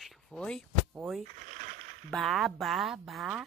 Acho que foi. Foi. Bah, bah, bah.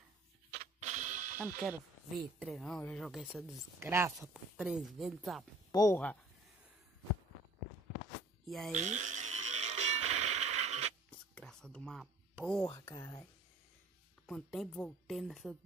Eu não quero ver três não. Eu já joguei essa desgraça por três vezes, essa porra. E aí? Desgraça de uma porra, caralho. Quanto tempo voltei nessa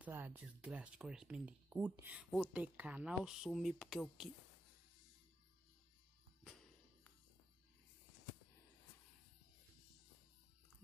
essa desgraça de Crash Bandicoot. Voltei canal, sumi porque eu quis.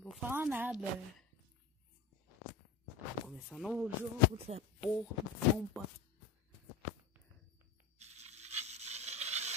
Não vou falar nada. Começando o jogo, essa porra, pompa.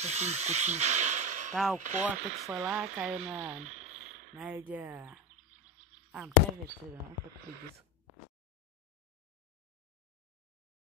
Assim, assim, tá, o corta que foi lá, caiu na, na ilha. Ah, não quero ver, não, tô preguiça.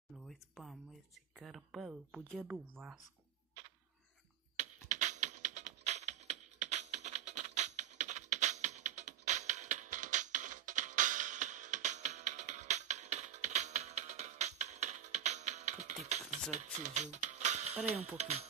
No spam esse cara, pô, podia do Vasco. Vou ter que fazer o tijolo. Espera aí um pouquinho.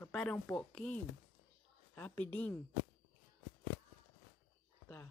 Espera um pouquinho. Rapidinho. Tá.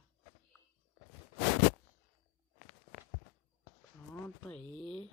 Pronto aí.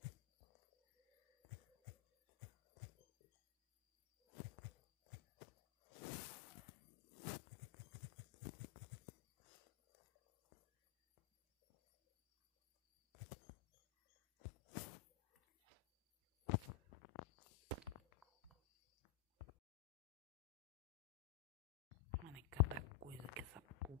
Mano, é cada coisa que essa porra.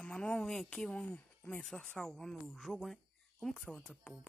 Tá, mano, vamos vir aqui, vamos começar a salvar meu jogo, né? Como que salva essa porra?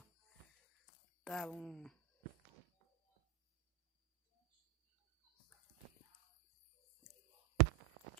Tá, vamos.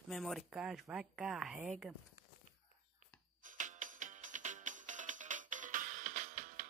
Memory card, vai, carrega.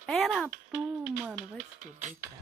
Era tu, mano. Vai se fuder, cara.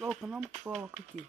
Louco, não coloca aqui.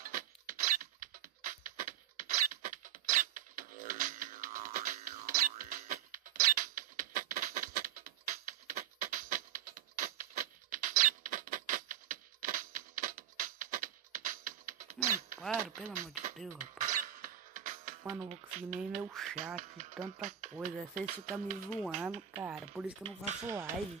Vocês ficam me zoando, cara. Por isso que eu não faço live.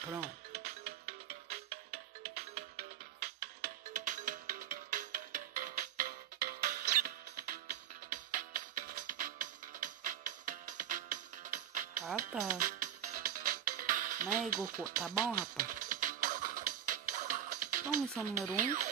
Pronto. Ah, tá. Né, Goku? Tá bom, rapaz? Então, missão número 1. Um.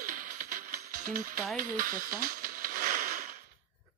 Team Tiger, exceção.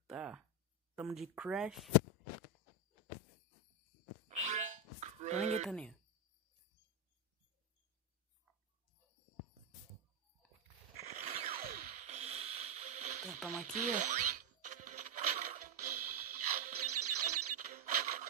Tá. Tamo de Crash. Então ninguém tá nem. Tamo aqui, ó.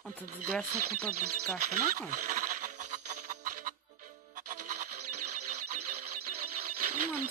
Quanta desgraça no contador de caixa, não, mano?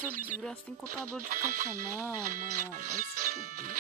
Essa desgraça tem contador de caixa, não, mano. Vai se fuder.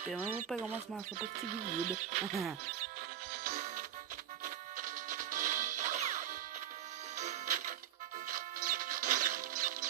Então eu vou pegar umas maçãs pra conseguir vida.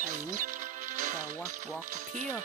Aí, tá o Waku aqui, ó.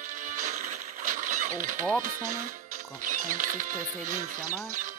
Ou Robson, né? Como, vocês preferirem chamar.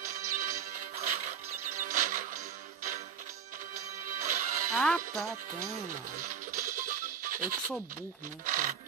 Ah, tá, tem, mano. Eu que sou burro, né? Cara?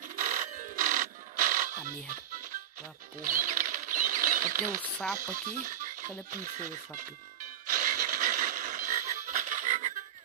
Ah, merda. Ah, porra. Vai ter o sapo aqui. Cadê a princesa do sapo?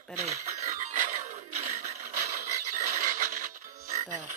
Pera aí. Tá.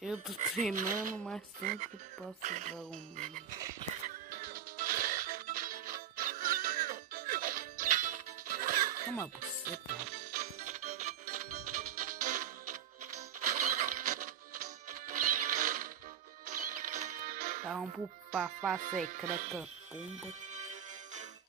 Eu tô treinando, mas sempre posso dar um. Toma você, pá. Pro pra fase secreta pomba.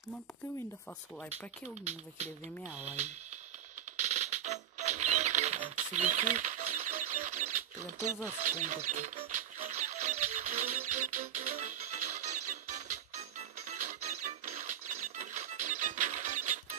Mas por que eu ainda faço live? Pra que alguém vai querer ver minha live? Vou seguir aqui. Pegar todas as pombas aqui.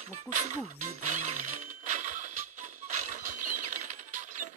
Não consigo vida, né?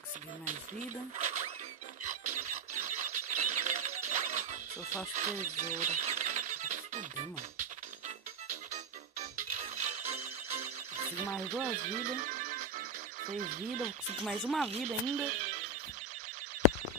Consegui mais vida. Eu faço tesoura. Fudeu, mano. Consigo mais duas vidas. Seis vidas. Consigo mais uma vida ainda.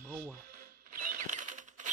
Boa.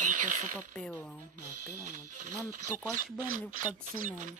Não passou papelão. Não, pelo amor de Mano, tô quase banido por causa do cinema.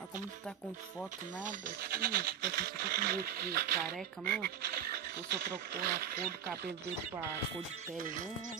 Mas como tu tá com foto, nada. Hum, você tá com o careca mesmo. Tu só trocou a cor do cabelo dele pra cor de pele, né?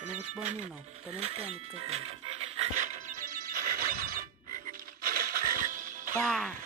Eu não vou te banir não. Tô nem pânico agora. Pá!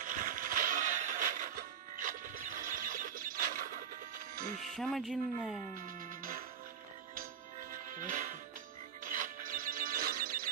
Me chama de.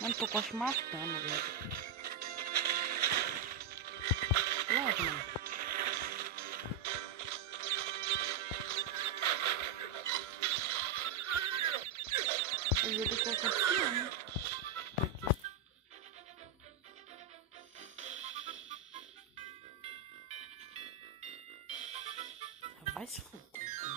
Mano, tô quase matando, velho. Leva, mano.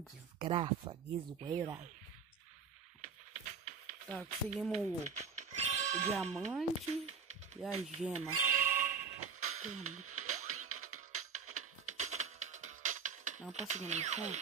Desgraça de zoeira. Tá, conseguimos o, diamante e a gema. Não seguindo no chão?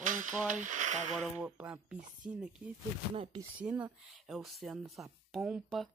Oi, Nicole. Tá, agora eu vou pra piscina aqui. Isso não é piscina, é o oceano nessa pompa.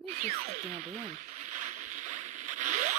Nem sei se tá tendo?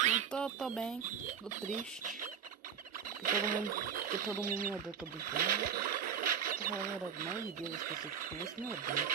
Não tô, tô bem. Tô triste. Que todo mundo, que todo mundo me odeia, tô brincando. Galera, a maioria das pessoas que conheço me odeia.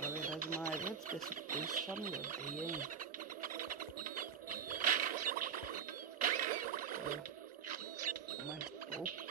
Na verdade, a maioria das pessoas que conheço só me odeia, hein? É. Mas, opa.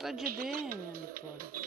Tá de DM, Nicole.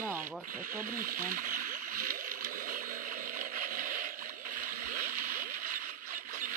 Não, não, agora eu tô brincando.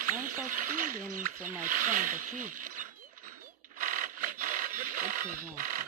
Eu não tô entendendo seu mais tempo aqui. O que vocês vão aqui?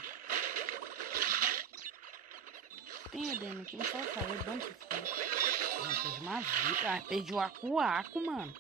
Tem EDM aqui, não pode fazer banco de Não, perdi uma vida. Ah, perdi o acuaco, mano.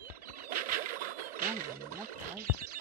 Não, não atrás. Peraí.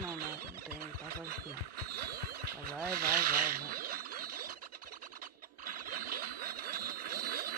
Não, não. Não tem. Passa aqui. Vai, vai, vai, vai.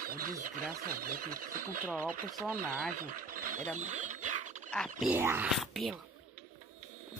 É desgraça, velho. Tem que controlar o personagem. Era. Ah, pila, pila.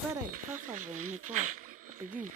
Pera aí, por favor, Nicole. Rapidinho.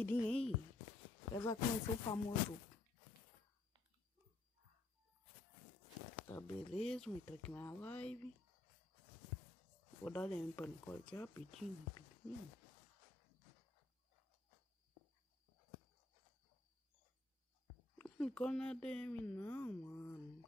doidinho aí. Ele vai conhecer o famoso. Tá beleza, vou entrar aqui na live. Vou dar DM pra Nicole aqui rapidinho, rapidinho. Nicole não é DM não, mano.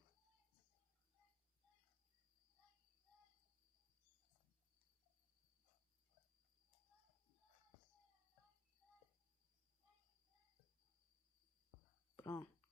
Pronto.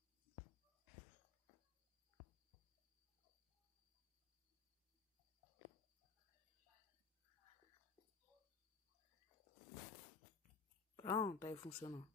Pronto, aí funcionou.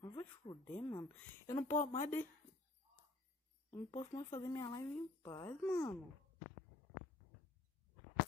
Mas vai foder, mano. Eu não posso mais de... Eu não posso mais fazer minha live em paz, mano.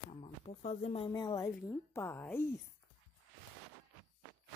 Ah, mano, não posso fazer mais minha live em paz.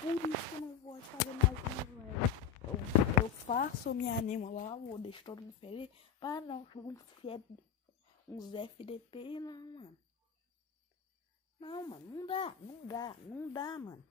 Por isso que eu não vou fazer mais uma live. Eu, eu faço, eu me animo lá, vou deixar todo mundo feliz. Para não, uns FDP, não, mano. Não, mano, não dá, não dá, não dá, mano.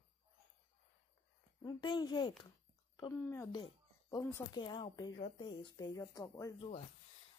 Não tem jeito. Todo mundo me odeia. Todo mundo só quer, ah, o PJ é isso, o PJ só gosta de zoar.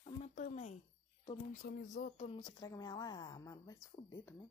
Ah, mas também, todo mundo só me zoa, todo mundo se traga minha lá, ah, mano, vai se fuder também.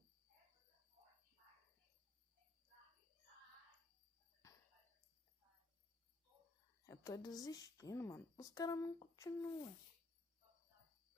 Eu tô desistindo, mano. Os caras não continuam.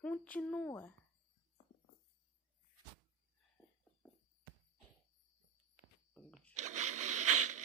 Continua.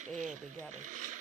É, obrigado.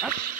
Up.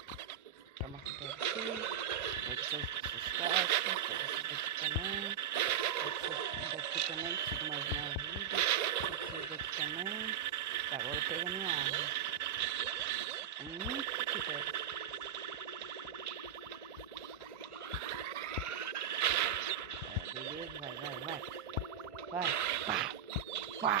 Pá.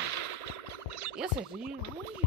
E acertei de longe.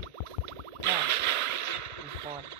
Vai, fora.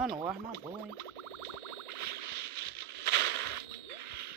Mano, o arma boa, hein?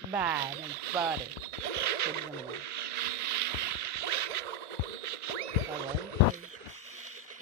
Bora, bora. Olha,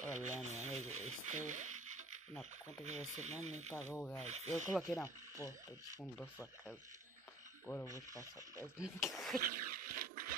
olha, meu amigo, estou na conta que você não me pagou, guys. Eu coloquei na porta de fundo da sua casa. Agora eu vou te passar perto.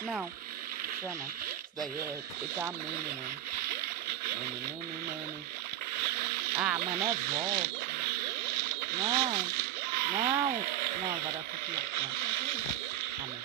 não, isso é não. Isso daí é, é tá meme mesmo. Meme, meme, meme. Ah, mano, é volta. Não, não, não, pra não. não. Ah, não.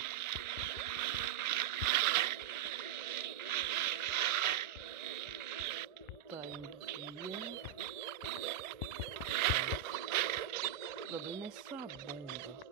Tá em dia. O problema é essa bomba.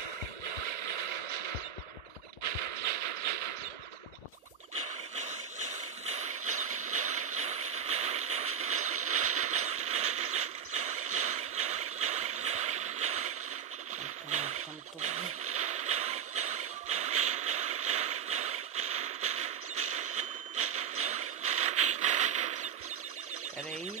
Peraí.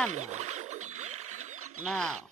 Não. Não.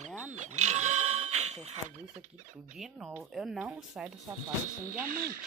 Não. Você fazer isso aqui tudo de novo. Eu não saio dessa fase sem diamante.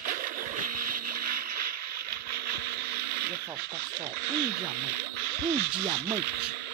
Vai faltar só um diamante. Um diamante.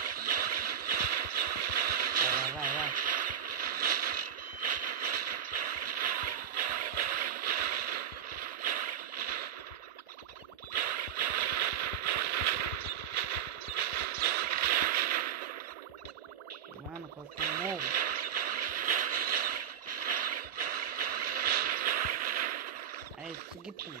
Aí, consegui tudo.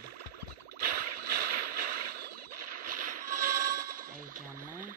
Aí, diamante.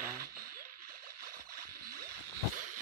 Pronto.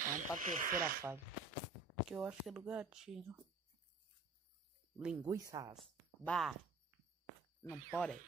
Vamos pra terceira fase. Que eu acho que é do gatinho. Linguiças. Bah. Não pode.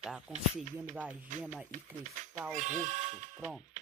Tá conseguindo dar gema e cristal roxo. Pronto.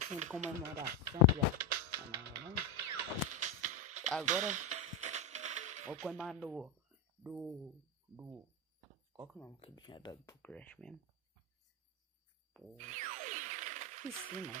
assim de comemoração já. Agora o comemorar do, do. do. Qual que é o nome que ele tinha dado pro Crash mesmo? Mano.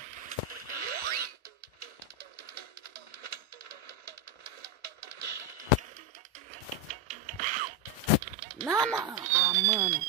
Não, não. Ah, mano.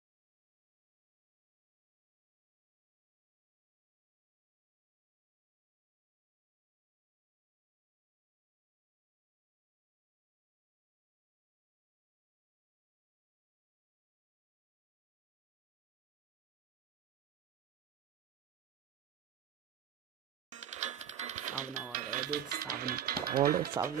É dele salve né? Olha, salve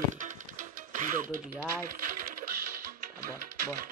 vendedor de gás. Tá bom, bora.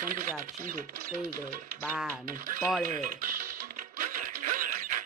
Som do gatinho do tigre. Bah, não pode.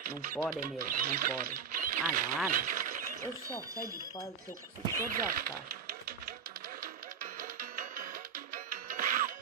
Não pode, meu. Não pode. Ah, não, ah, não. Eu só saio de fora se eu consigo todas as caixas.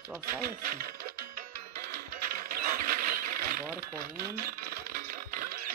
Só sai assim. Agora correndo.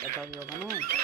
Já tá jogando antes.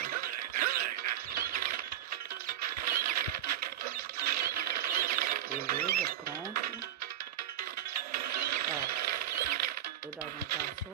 Passou.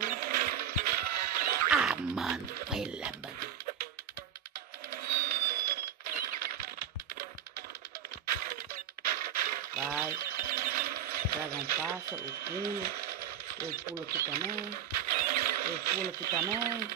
Ah, mano, foi lambado. Vai. Dragão passa, eu pulo. Eu pulo aqui também. Eu pulo aqui também.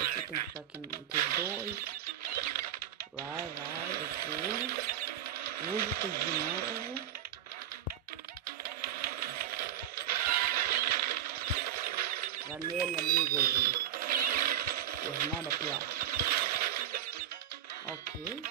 Esse tem que ficar aqui entre dois. Vai, vai, eu pulo. Uso de novo. Valeu, amigo. Jornada pior. Ok.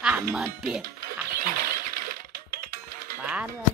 Ah, manter. Para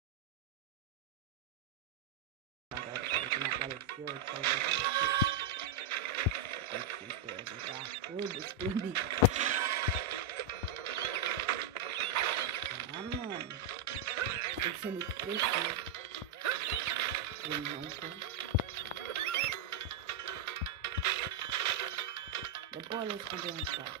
eu escondi um saco.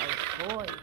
Aí foi.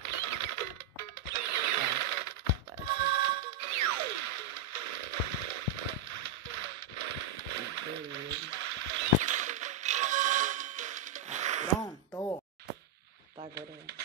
agora. Olha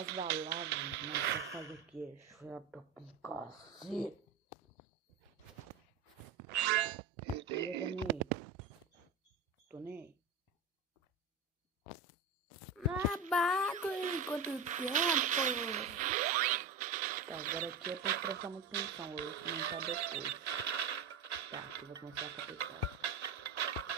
Da lava, mas pra fazer chata com cacete.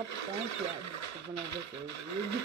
Importante, desculpa não ver seu vídeo.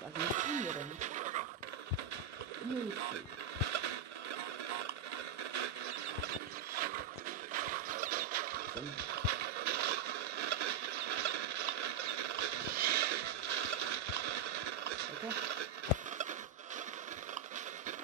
Fazendo primeira, né? Isso.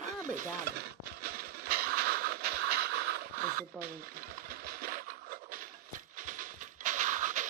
Ah, obrigado. Você pode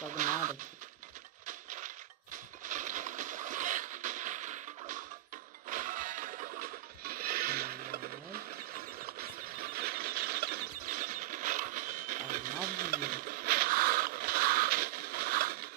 jogo nada aqui.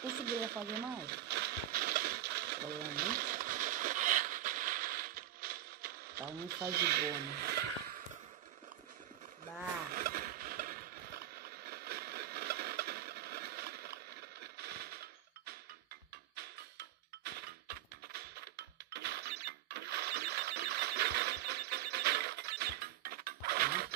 Conseguiria fazer mais? Provavelmente. Tá, um faz de bônus.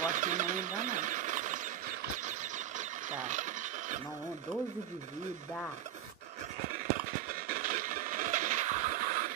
Eu acho que não me engano. Tá. Não, 12 de vida.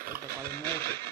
Eita, quase morro.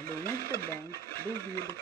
Andou muito bem. Duvido.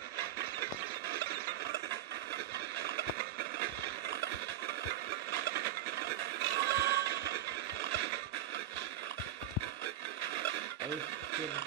Aí, tira.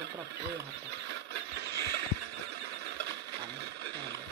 Outra coisa, rapaz. Ah, não, não.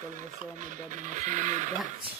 Quando é idade na sua humanidade.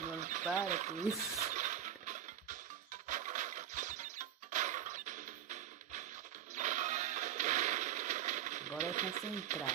Mano, para com isso. Agora é concentrar.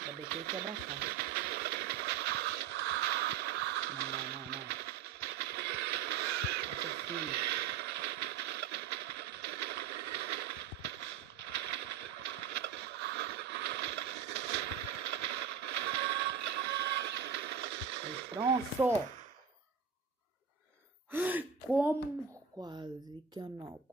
Ainda bem que ele quebra a cara.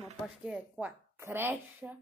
Última parte que é com a crecha.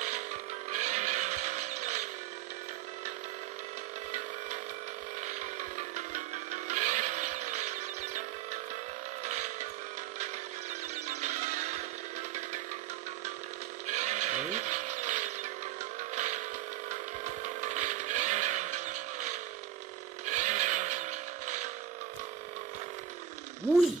Ui!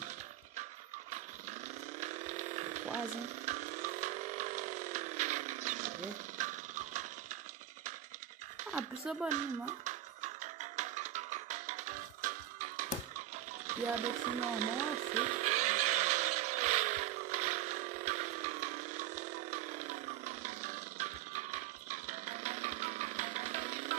Quase. Ah, precisa banir, não. Piada assim normal, assim.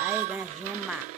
Aí, gema.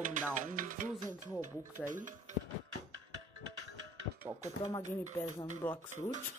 Vamos dar uns 200 Robux aí. Vou comprar uma Game Pass no Blox Loot.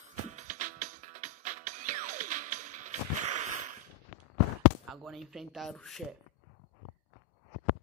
Agora é enfrentar o chefe.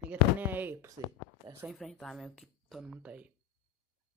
Ninguém tá nem aí pra você. É só enfrentar mesmo que todo mundo tá aí.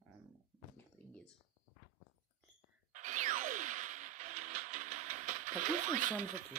Ah, que preguiça. Tá como funciona isso aqui?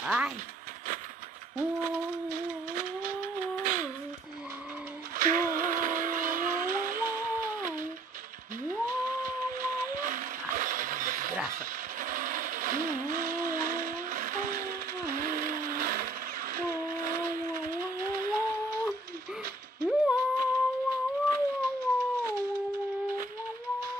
Ai! Graça.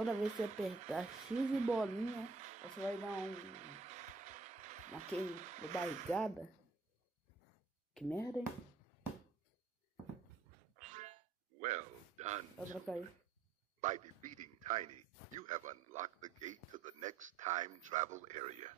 Toda vez que você apertar X e bolinha, você vai dar um. Uma queima barrigada. Que merda, hein? Well done. By defeating Tiny, you have unlocked the gate to the next time travel area.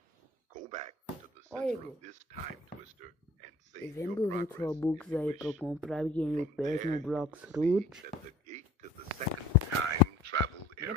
Go back to the center Igor. of this time twister and save vendo your progress Robux if you aí wish. comprar Game Pass no Blox you will Fruit? see that the gate to the second time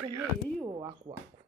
travel Eu também area aí, ô Aku Aku.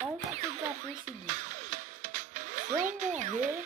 Vamos o desafio seguinte. Se eu morrer,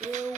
eu.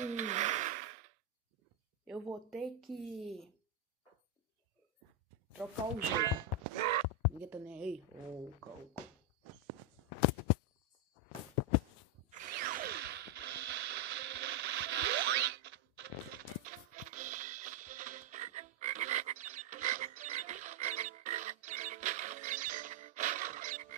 Eu vou ter que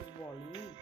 Deixa esses bolinhos.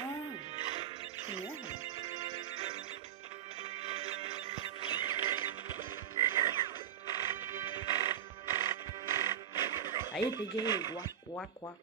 Ah. Aí peguei o aqua.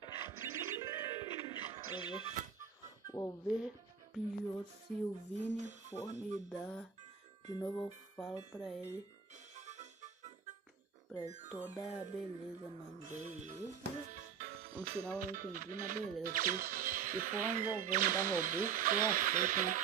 Vou ver, Pio me dar. De novo eu falo pra ele. Pra toda a beleza, mano. Beleza. No final eu entendi, mas beleza. Se, se for envolver me dar Robux, eu aceito, né?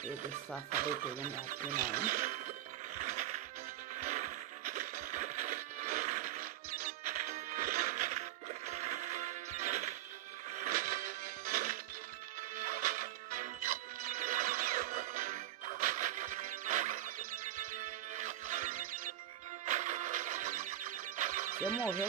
Chega, safado, pegando a pena aí.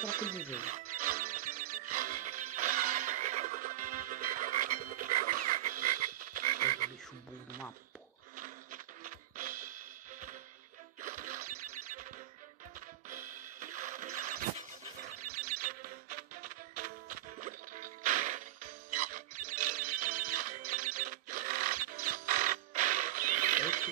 Se eu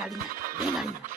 Vem, galinha. Vem,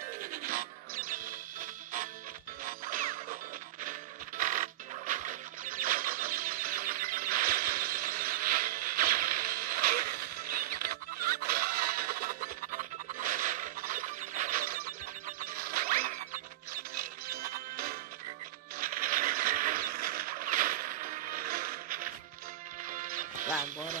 Agora.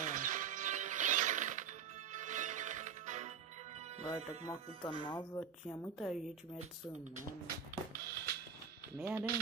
Agora tá com uma conta nova. Tinha muita gente me adicionando. Merda, hein,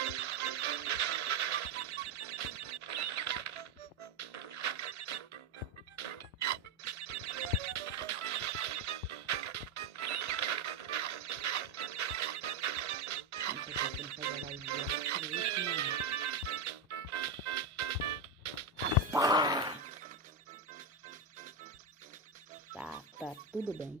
tudo bem.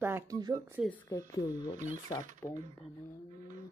Tá, que jogo vocês querem que eu jogue nessa pompa, mano?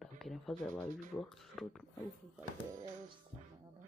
Eu queria fazer live de Blox Fruit, mas eu vou fazer essa, mano.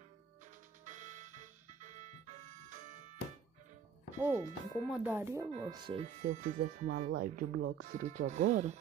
Ô, incomodaria vocês se eu fizesse uma live de Blox Fruit agora?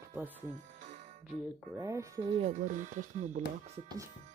Tipo assim, de Crash e agora eu entrasse no Blox aqui.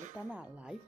Ninguém tá na live.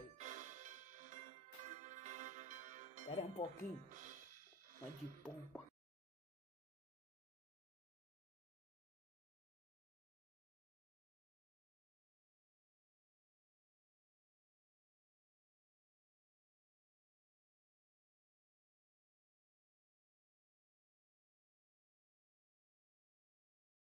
Daí. Espera um pouquinho. Mas de pompa.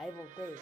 Aí voltei.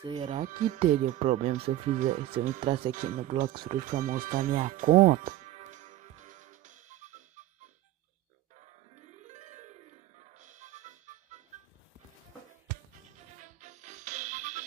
Será que teria problema se eu fizer, se eu entrasse aqui no Blox Fruit pra mostrar minha conta?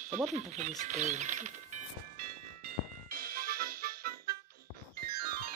Só vou tentar fazer esse play.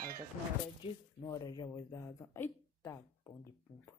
Aí já que na hora de. Na hora de a voz da razão. Eita, pão de pumpa.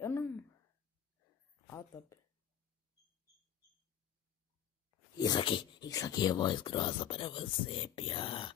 Eu não. Ah, tá. Isso aqui, isso aqui é voz grossa para você, Pia.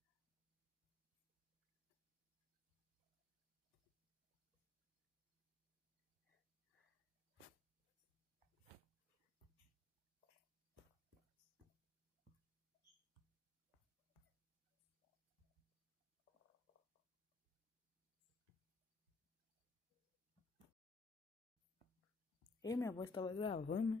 E minha voz tava gravando, né?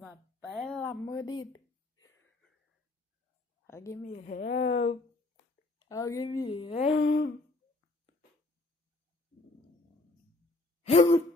Mas pelo amor de Deus. Alguém me help. Alguém me help. Help.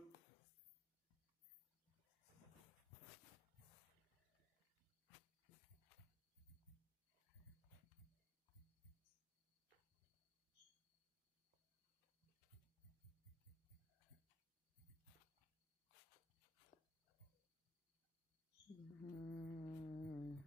Hum.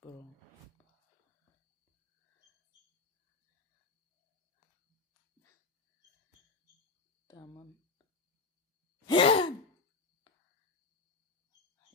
Pronto. Tá, mano.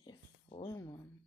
E foi, mano.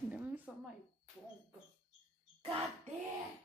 Não só mais pompa. Cadê?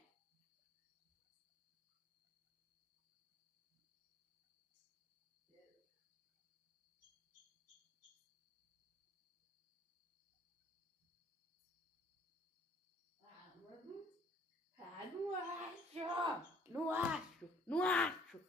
Ah, mano. Ah, não acho! Não acho! Não acho!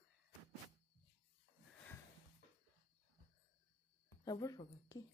Eu vou jogar aqui.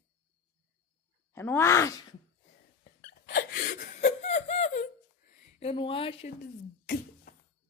Eu não acho! Eu não acho.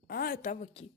Ah, eu tava aqui.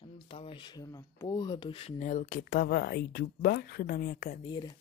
Eu não tava achando a porra do chinelo que tava aí debaixo da minha cadeira.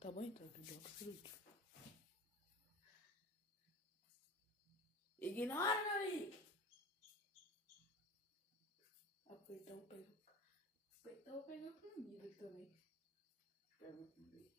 Tá bom então, jogo Ignora, meu amigo! A Peitão pegou. Peitão pegou comida também. Pegou comida.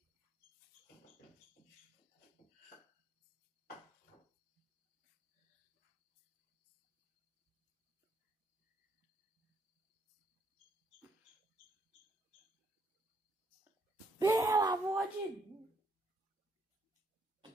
Pelo amor de Deus!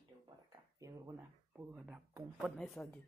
Deu para cá? Pegou na porra da pompa nessa de.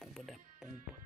Pompa da pompa.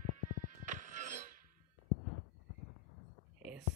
Essa.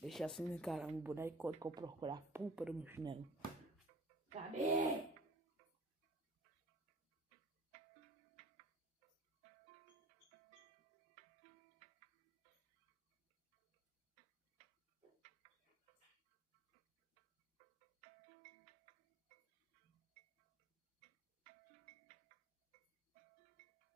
Deixa assim encarar um boneco que eu procurar pompa do meu chinelo. Cadê?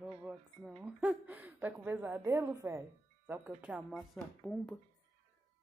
Roblox não. tá com pesadelo, velho? Sabe que eu te amasso a pumba?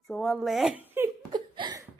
Sou alérgica.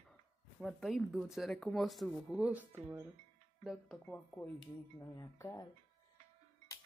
Mas tô em dúvida. Será que eu mostro o rosto, mano? Não que eu tô com uma coisinha aqui na minha cara.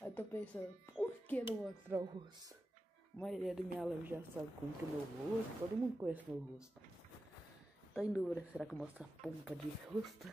Aí tô pensando, por que não mostrar o rosto? A maioria da minha live já sabe como que é meu rosto. Todo mundo conhece meu rosto. Tô em dúvida, será que eu mostro a pompa de rosto?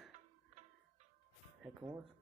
Será que eu mostro?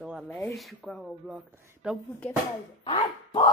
Sou alérgico a Roblox. Então por que faz? Ai, pô!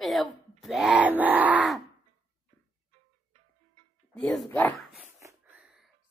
Meu pé, mano! Desgraça!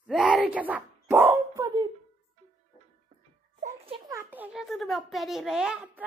Sério que essa pompa de. Sério que tinha que bater junto do meu pé direto?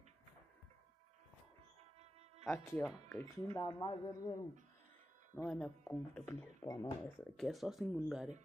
Aqui, ó. Cantinho da Amazônia 01. Não é minha conta principal, não. Essa aqui é só secundária.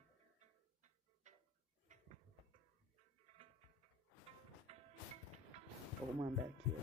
Vou mandar aqui, ó.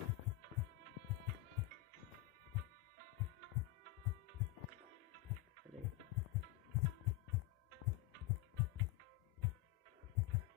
Peraí.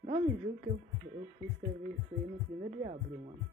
Não me julgue que eu, eu fui escrever isso aí no primeiro de abril, mano.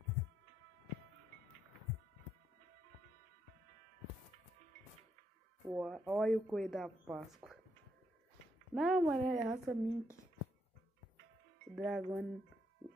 Pô, Olha o coelho da Páscoa. Não, mano, é raça mink. O dragão.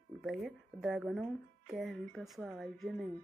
O quê? O dragão não quer vir pra sua live de nenhum.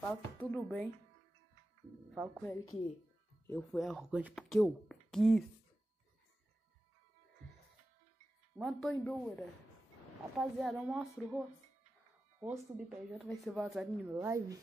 Fala tudo bem. Fala com ele que eu fui arrogante porque eu quis. Mano, tô em dúvida. Rapaziada, eu mostro o rosto. Rosto de PJ vai ser vazado em live.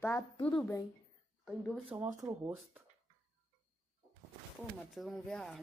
Tá tudo bem. Tô em dúvida se eu mostro o rosto. Pô, mas vocês vão ver a.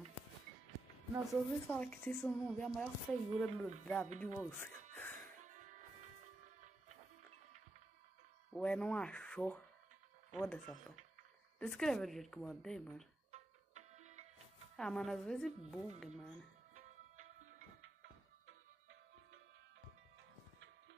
Não, se vocês falar que vocês vão ver a maior feiura do Davi de vocês. Ué, não achou. Foda-se, rapaz. Descreve do jeito que eu mandei, mano. Ah, mano, às vezes buga, mano.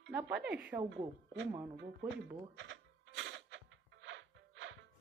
Não pode deixar o Goku, mano. O Goku é de boa.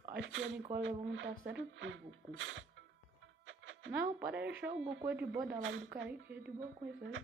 Acho que a Nicole vai montar a sério tudo, Goku. Não, para deixar o Goku é de boa da live do aí, que é de boa com isso aí.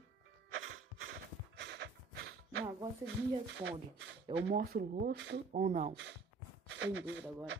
Não, agora você me responde. Eu mostro o rosto ou não? Tem dúvida agora.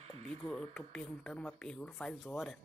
Comigo? Eu tô perguntando uma pergunta faz hora.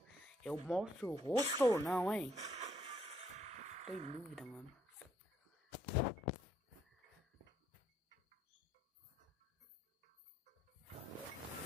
Eu mostro o rosto ou não, hein? Tem dúvida, mano.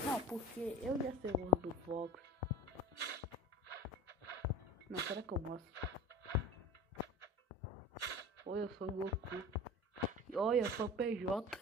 Não, porque eu já sei o do Fox. Não, será que eu mostro? Oi, eu sou Goku. Oi, eu sou PJ.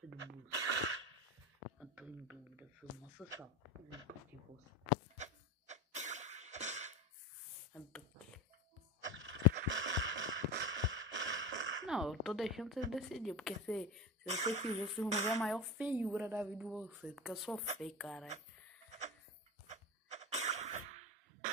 Tudo bom. Eu tô em dúvida se eu mostro só o de rosto. Eu tô aqui. Não, eu tô decidir, porque se, se vocês fizerem, vocês vão ver a maior feiura da vida de vocês, porque eu sou feio, caralho.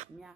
Minha...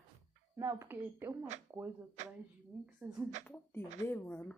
Não, porque tem uma coisa atrás de mim que vocês não podem ver, mano.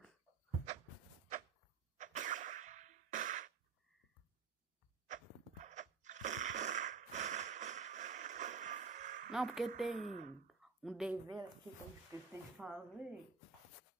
Não, porque tem um dever aqui que vocês têm que fazer.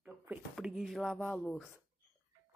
Eu fiquei preguiça de lavar a louça.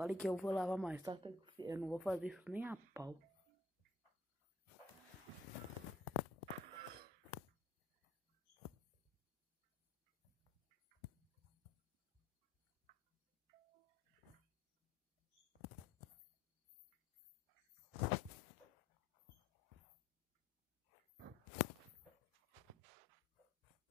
Falei que eu vou lavar mais, que eu não vou fazer isso nem a pau.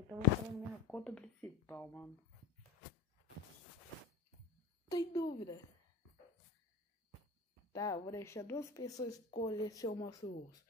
Então entrar na minha conta principal, mano. Tem dúvida? Tá, vou deixar duas pessoas escolher se eu mostro o rosto.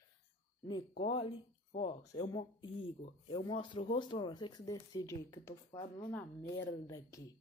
Nicole, Fox, eu mo Igor. Eu mostro o rosto ou não? Você que se decide aí, que eu tô falando na merda aqui.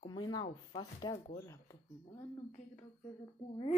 Comendo alface até agora, rapaz. Mano, o que que tá fazendo comigo?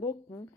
Goku.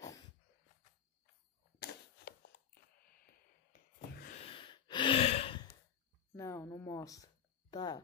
Não, não mostra. Tá.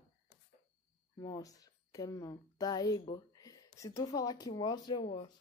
Mostra. Quero não. Tá, Igor. Se tu falar que mostra, eu mostro.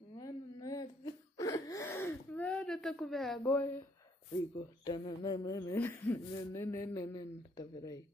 Mano, mano. Mano, eu tô com vergonha. Igor. Tá, vendo aí?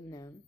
Não.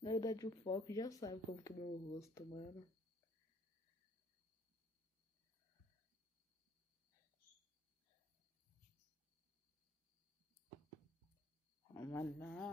Na verdade, o foco já sabe como que é meu rosto, mano.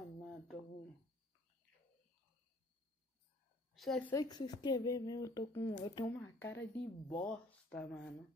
Não, tô ruim. Só sei que se inscrever mesmo, eu tô com. Eu tenho uma cara de bosta, mano.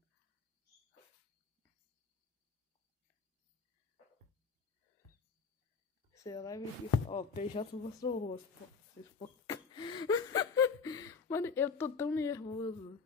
Você vai me Ó, PJ mostrou o rosto. Vocês for... Mano, eu tô tão nervoso.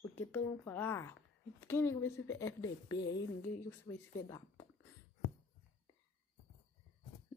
Porque todo mundo fala, ah, quem liga vai se FDP aí? Ninguém liga vai se ver da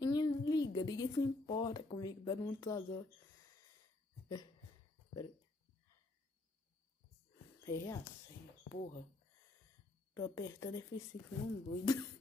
Ninguém liga, ninguém se importa comigo, todo mundo sozinho. Pera É assim, porra. Tô apertando F5, não doido.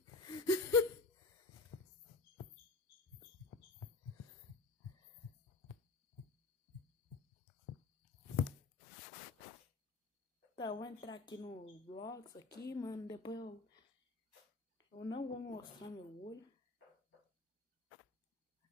Tá, eu vou entrar aqui no Blogs aqui, mano. Depois eu. Eu não vou mostrar meu olho.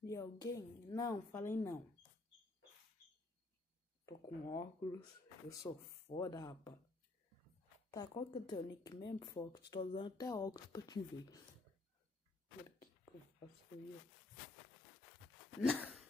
De alguém? Não, falei não. Tô com óculos. Eu sou foda, rapaz. Tá, qual que é o teu nick mesmo, Fox? Tô usando até óculos pra te ver. Olha que eu faço isso.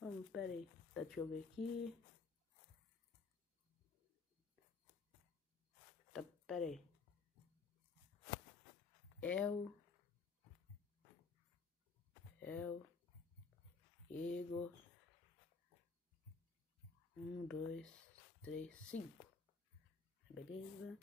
Vamos, pera aí. Tá, deixa eu ver aqui. Tá, pera aí. El. El. Igor. Um, dois, três, cinco. Beleza.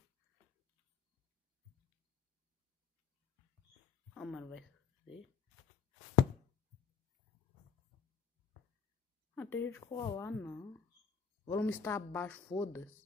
Ó, mano, vai fazer. Não tem gente colar, não. O volume está abaixo, foda-se.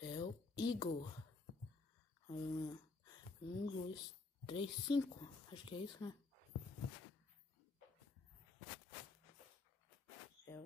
É o Igor. Um, dois, três, cinco. Acho que é isso, né?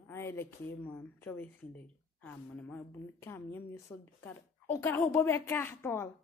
Ah, ele aqui, mano. Deixa eu ver a skin dele. Ah, mano, é mais bonito que a minha. Minha só de cara. O cara roubou minha cartola.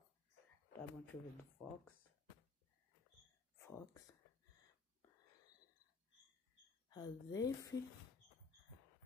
Tá bom, deixa eu ver do Fox. Fox. Razef.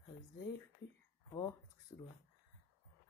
Razef. Ó, oh, esqueci do ar.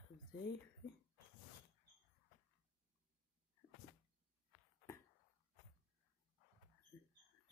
Razef.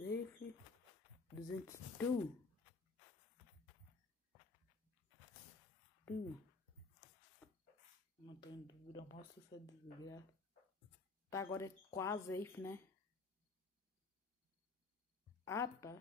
Razef. 202. Tu. Não tô em dúvida, mostra essa desgraça. Tá, agora é quase safe, né? Ah, tá.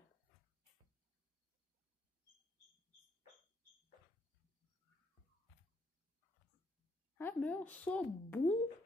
Ah, meu, eu sou burro.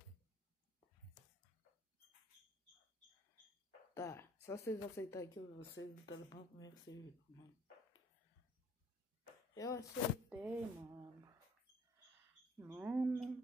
Tá, só vocês aceitarem aqui, vocês do telefone primeiro serviço, mano. Eu aceitei, mano. Mano.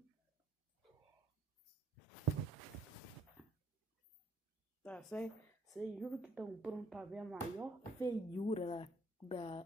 Tá, vocês juram que estão prontos pra ver a maior feiura da, da,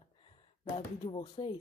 da vida de vocês?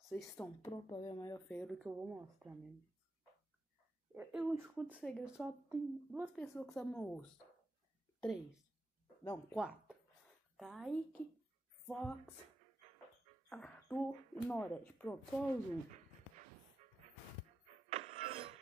Vocês estão prontos pra ver a maior feiura que eu vou mostrar mesmo. Eu, eu escuto segredo, só tem duas pessoas que sabem meu rosto. Três. Não, quatro. Kaique, Fox, Arthur e Norete. Pronto, só os um.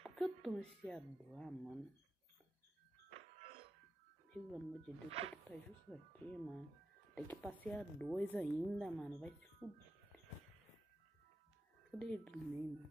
Por que eu tô esse lá, mano? Pelo amor de Deus, tem que tá justo aqui, mano. Tem que passear dois ainda, mano. Vai se fuder. Cadê ele mesmo?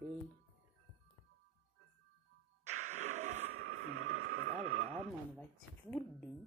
Ei. Se fuder.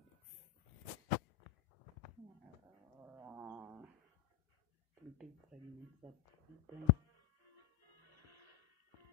Não tem fragmentos da puta?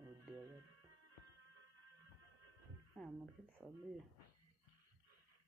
Meu Deus. Ah, mano, quer saber?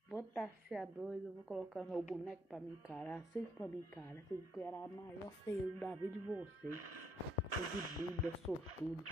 Vou taxar dois, eu vou colocar meu boneco pra me encarar, vocês pra me encarar, vocês viram a maior feio da vida de vocês. Sou de bunda, sortudo.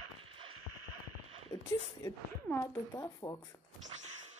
Eu te, eu te mato, tá, Fox?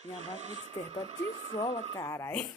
Minha vaca vai despertar tisola, caralho.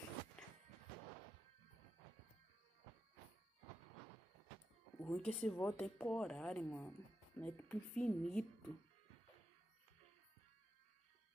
O ruim é que esse voo é temporário, mano. Não é tipo infinito.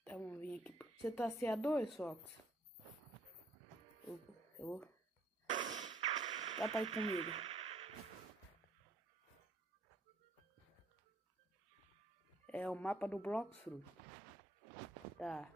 Tá, vamos vir aqui. Você tá CA2, Fox? Eu, vou. Dá pra ir comigo. É o mapa do Bloxfruit. Tá.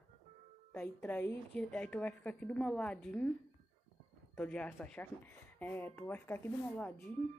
Tá, entra aí, que, aí tu vai ficar aqui do meu ladinho. Tô de essa chácara. É, tu vai ficar aqui do meu ladinho.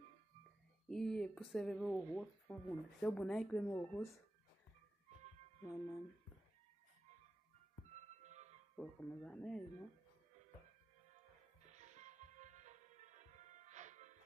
E pra você ver meu rosto. Seu boneco ver meu rosto. Ah, mano. Vou comer anéis, né?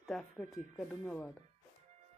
Tá, fica aqui, fica do meu lado.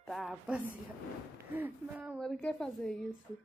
Tá, rapaziada. Não, mano, quer fazer isso.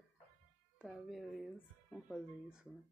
Tá, beleza. Vamos fazer isso, né?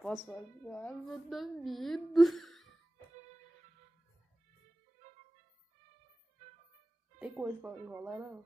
Posso fazer? Ah, eu duvido. Tem coisa pra enrolar, não?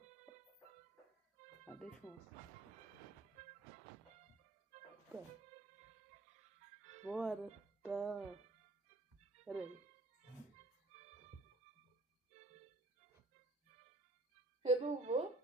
Ah, deixa eu mostrar. Tá. Bora, tá. Pera aí. Eu não vou.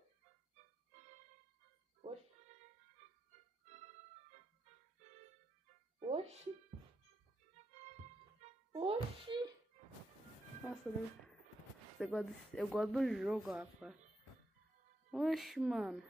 Oxi. Oxi. Nossa, Deus. Eu gosto, eu gosto do jogo, rapaz. Oxi, mano.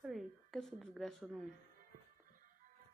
Peraí, por que essa desgraça não...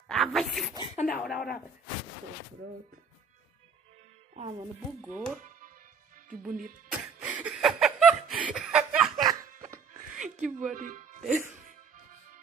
Ah, vai se... Não, não, não. Pronto. Ah, mano, bugou. Que bonito. que bonito.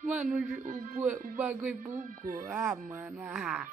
Mano, o, o, o bagulho bugou. Ah, mano. Ah.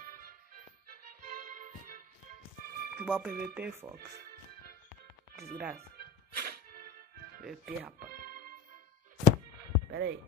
Bom PVP Fox. Desgraça. PVP, rapaz. Pera aí.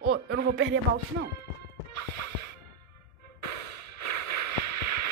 Ô, oh, eu não vou perder a balde, não.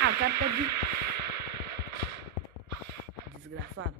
Ah, o cara tá de... Desgraçado.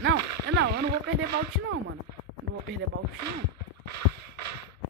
Não, eu eu não vou perder balde, não, mano. Eu não vou perder balde, não.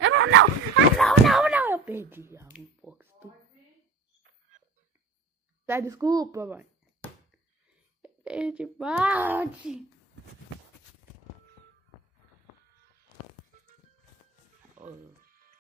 Eu não, não. Ah, não, não, não. Eu perdi. Um pouco. Tá, desculpa, mãe. Eu perdi balde.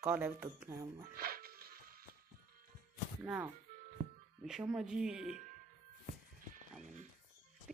Qual deve tocar, mano? Não. Me chama de. Mano.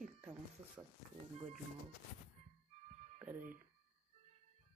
Então, essa funga de novo. Pera aí.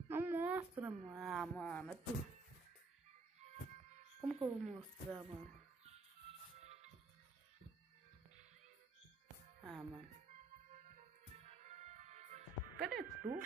Não mostra, mano. Ah, mano. É tu... Como que eu vou mostrar, mano? Ah, mano. Cadê tu?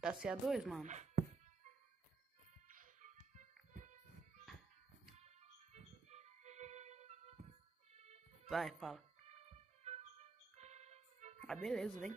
Tá CA2, mano? Vai, fala. Ah, beleza, vem.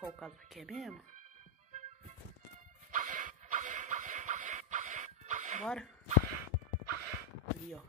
Qual caso aqui é mesmo? Bora. Ali, ó.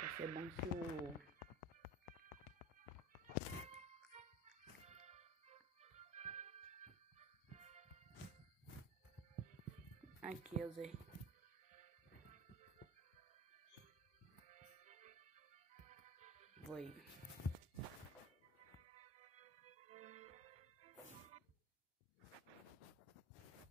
Vai ser bom se o... Aqui, eu. Foi.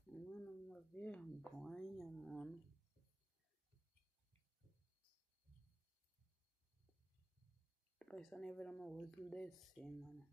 Mano, uma vergonha, mano. Tô pensando em virar meu e descer, mano.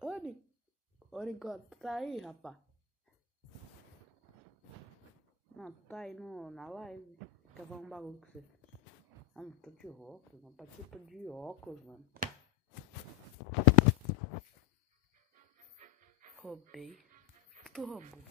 Ori, Origoto, tá aí, rapaz? Não, tá aí no, na live. Quer falar um bagulho com você. Ah, não tô de óculos, mano. Pra que tô de óculos, mano? Roubei. Tu roubou.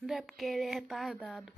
Não é porque ele é retardado.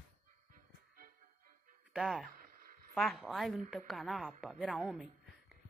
Tá. Faz live no teu canal, rapaz. Vira homem.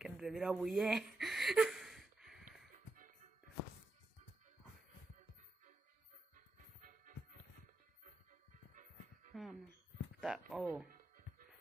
Quer dizer, virar mulher. Hum, tá, ô.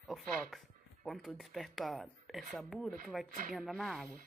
Ô Fox, quando tu despertar essa bura, tu vai conseguir andar na água.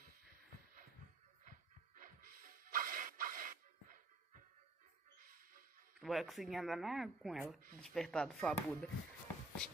Tu vai conseguir andar na água com ela, despertar sua Buda.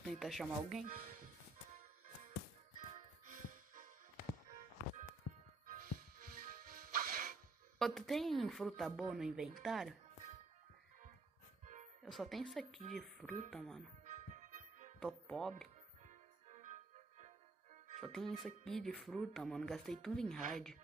Tentar chamar alguém. Ô, tu tem fruta boa no inventário? Eu só tenho isso aqui de fruta, mano. Tô pobre. Só tenho isso aqui de fruta, mano. Gastei tudo em raid.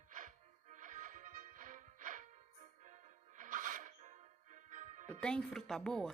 Tu tem fruta boa?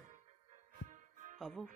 Por favor.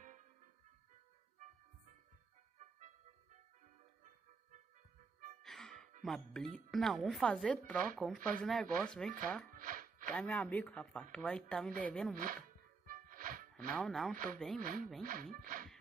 Uma bli... Não, vamos fazer troca, vamos fazer negócio, vem cá. Tá meu amigo, rapaz. Tu vai estar tá me devendo muito. Não, não, tô vem, vem, vem, vem.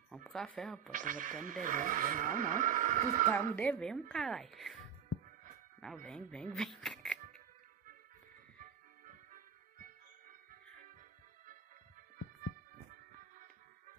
Vamos pro café, rapaz. Vai estar me devendo. Não, não. Tu tá me devendo, caralho. Não, vem, vem, vem.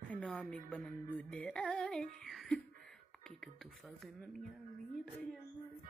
Ai, meu amigo banana do Ai. O que que eu tô fazendo na minha vida, Jesus?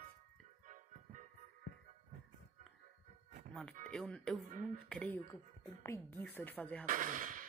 Mano, eu, eu não creio que eu fico com preguiça de fazer ração.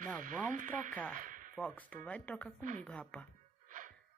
Não, vamos trocar. Fox, tu vai trocar comigo, rapaz.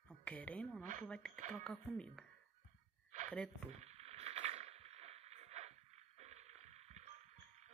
Não querendo ou não, tu vai ter que trocar comigo. Tu?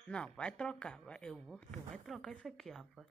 Não, vai trocar. Vai, eu vou. Tu vai trocar isso aqui, rapaz.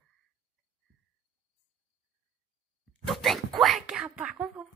Tu tem cueca, rapaz. Como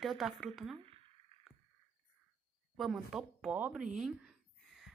Tem outra fruta, não? Pô, mano, tô pobre, hein?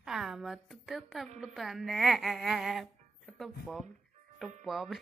Ah, mas tu tem outra fruta, né? Eu tô pobre. Tô pobre.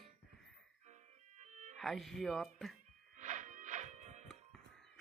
Agiota.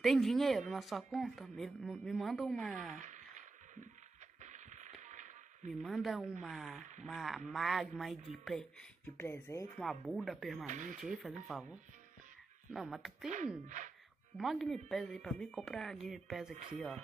Tem dinheiro na sua conta? Me, me manda uma. Me manda uma. Uma magma de, pre, de presente, uma Buda permanente aí, faz um favor. Não, mas tu tem. Uma Game Pass aí pra mim, compra a Game Pass aqui, ó.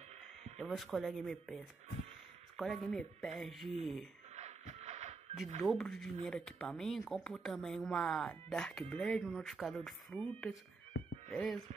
Eu vou escolher a Game Pass. Escolhe a Game Pass de. De dobro de dinheiro aqui pra mim. Compro também uma Dark Blade, um notificador de frutas. Beleza?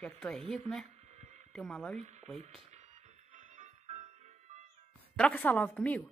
Já que tu é rico, né? Tem uma love Quake. Troca essa love comigo.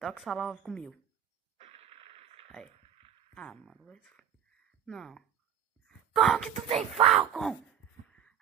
Troca essa love comigo. Aí. Ah, mano. Não. Como que tu tem Falcon?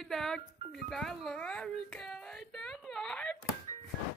Me dá, me dá live, cara. Dá live.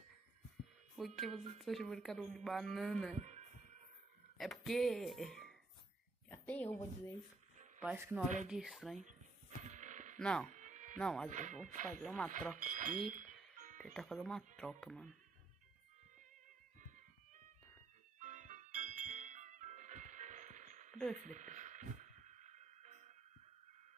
Por que você está chamando cara de banana? É porque. Até eu vou dizer isso. Parece que na hora é de estranho. Não, não, vou fazer uma troca aqui. Tentar fazer uma troca, mano. Cadê o Felipe?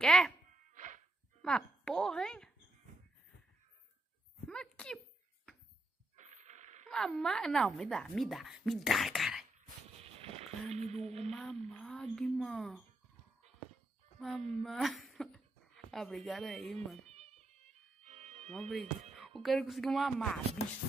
Quer? Uma porra, hein? Mas que. Mamá. Não, me dá, me dá, me dá, cara. Cara me deu uma magma. Mamãe. Ah, obrigado aí, mano. Obrigado. O cara conseguiu mamar, bicho.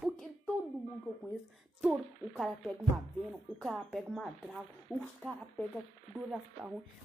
Porque todo mundo que eu conheço, todo, o cara pega uma Venom, o cara pega uma Drago, os caras pegam dura.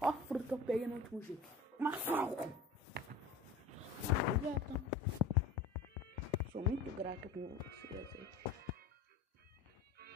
Ó a fruta que eu peguei no último jeito. Uma Falcon. Obrigado. Sou muito grata com vocês aí.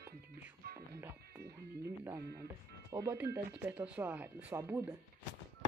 Que bicho bom da porra, ninguém me dá nada. Ou vou tentar despertar sua, sua Buda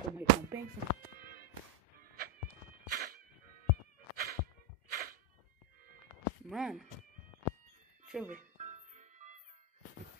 como recompensa. Mano, deixa eu ver.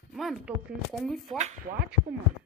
Mano, tô com um Kung Fu aquático, mano.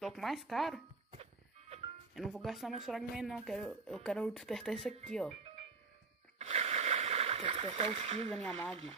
Tô com mais caro. Eu não vou gastar meu fragmento não. Quero, eu quero despertar isso aqui, ó. Quero despertar o X da minha magma.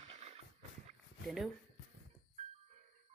Entendeu?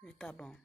E tá bom.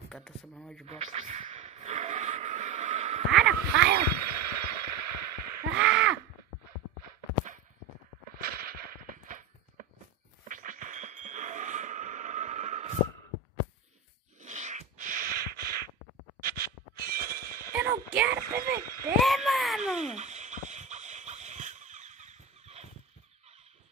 O cara tá sabendo de bosta.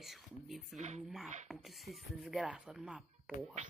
Vai se fuder, filho de uma puta, esse desgraçado, uma porra.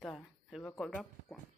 Tá, eu vou cobrar por quanto?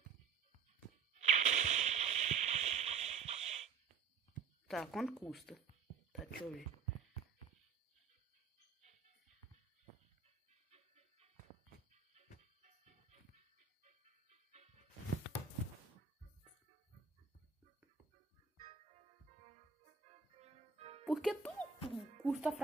Tá, quanto custa? Tá, deixa eu ver.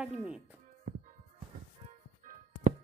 Fragmento.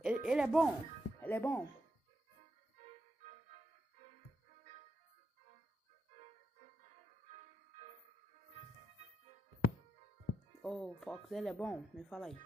Ele, ele é bom? Ele é bom? Ô, Ô, Fox, ele é bom? Me fala aí.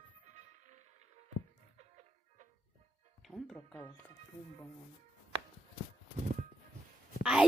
Vamos trocar outra tumba, mano.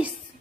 Ice!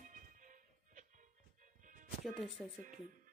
Deixa eu testar isso aqui.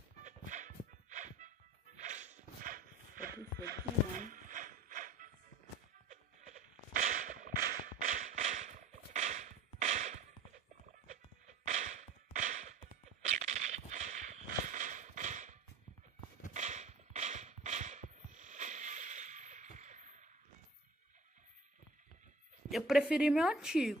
Preferi meu antigo.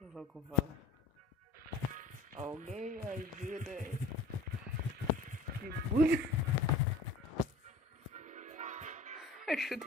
Eu vou falar. Alguém ajuda Ajuda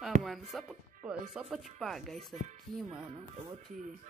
Ah, mano, só pra, pô, só pra te pagar isso aqui, mano, eu vou te...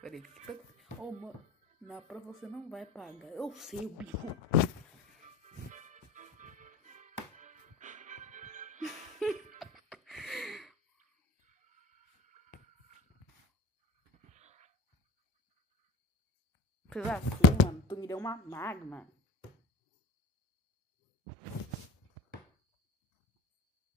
Peraí, que tá... Oh, mano, na pra você não vai pagar. Eu sei, o bicho. assim, mano. Tu me deu uma magma.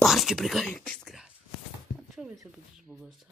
Para de brigar aí, desgraça. Deixa eu ver se eu desbugou essa.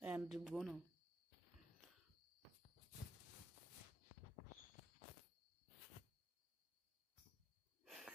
É, não desbugou não.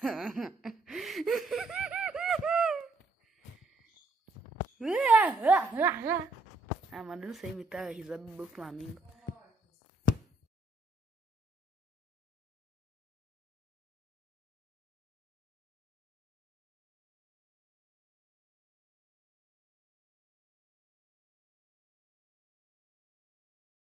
ah, mano, eu não sei imitar a risada do Flamengo.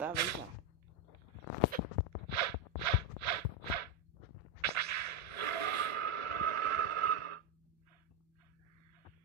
Vem cá.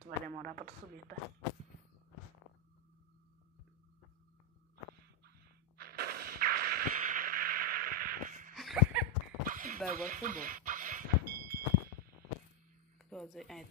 Tu vai demorar pra tu subir, tá? tá, agora foi bom. Fazer... É.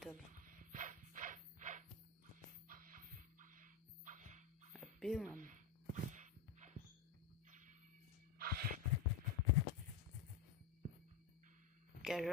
É pelo, mano.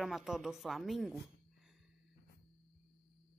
Matar o do Flamengo?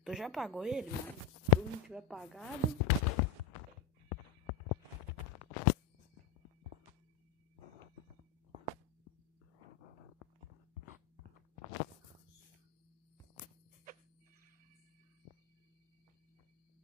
Tu já pagou ele, mano? Se tu não tiver pagado.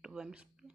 Tu vai me explicar.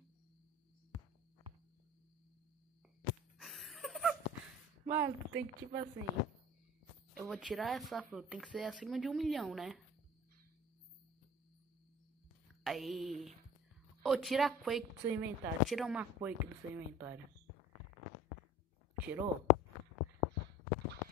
Mano, tem que tipo assim. Tirar essa fruta. Tem que ser acima de um milhão, né? Aí. Ô, oh, tira a Quake do seu inventário. Tira uma Quake do seu inventário. Tirou?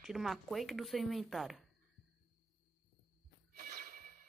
Tira uma Quake do seu inventário.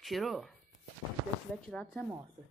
Tirou? Se eu tiver tirado, você mostra.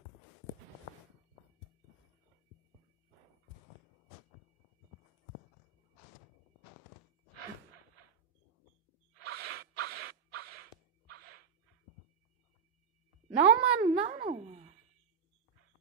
Não, mano, não, não.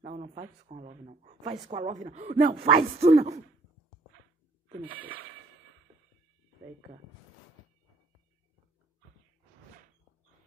Não, não faz isso com a Love, não. Faz isso com a Love, não. Não, faz isso, não. Fez. Vem cá.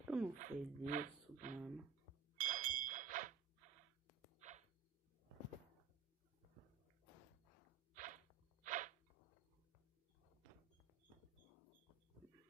Tu não fez isso, mano.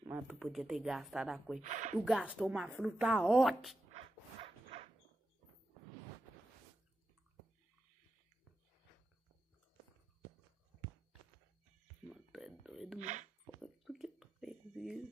Mas tu podia ter gastado a coisa. Tu gastou uma fruta ótima. perdido, mano. Por que eu tô perdido?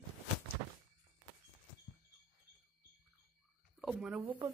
Ô, oh, mano, eu vou pra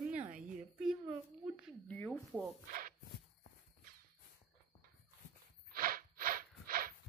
ilha. Pelo amor de Deus, Fox.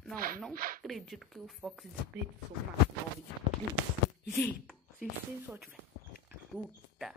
Não, não acredito que o Fox desperdiçou uma nove desse jeito. Se você só tiver puta,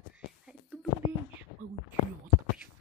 aí tudo bem. Mas o idiota, bicho.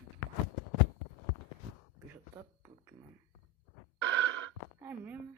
Bicho tá puto, mano. É mesmo?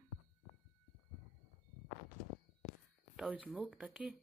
Tá o Smoke, tá aqui?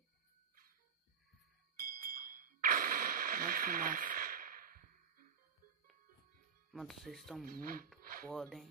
Mano, vocês estão muito foda, hein?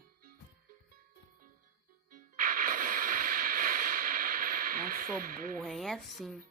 Não sou burro, hein? É assim.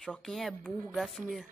Só quem é burro gasta mesmo.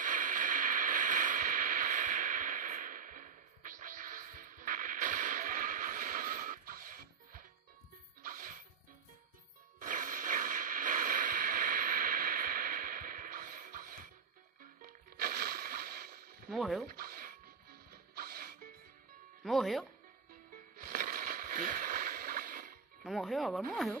Não morreu?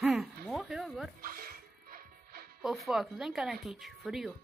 Morreu agora. Ô Fox, vem cá na quente, frio.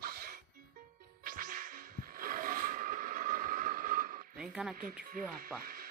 Vem cá na quente frio, rapaz.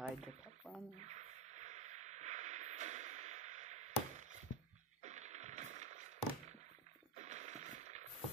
Raid acabar, né?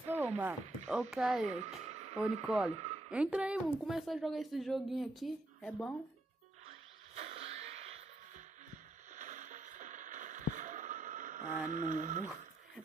Ô, mano, ô Kaique, ô Nicole, entra aí, vamos começar a jogar esse joguinho aqui, é bom. Ah, não,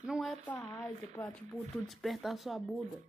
não é pra raid, é pra, tipo, tu despertar sua Buda.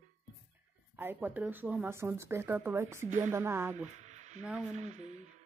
Aí com a transformação despertar, tu vai conseguir andar na água. Não, eu não vejo.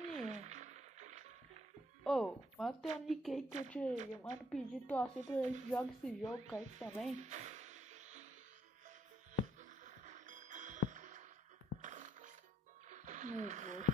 Ni. Ô, manda teu nick aí que eu te mando pedir, tu aceita e joga esse jogo, Kaique também. Não vou.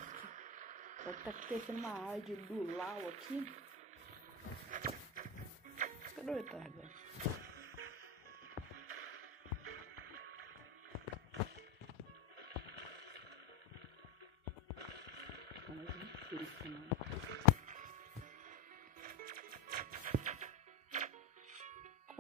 Só que tá acontecendo uma raid do Lau aqui. Cadê o retardado?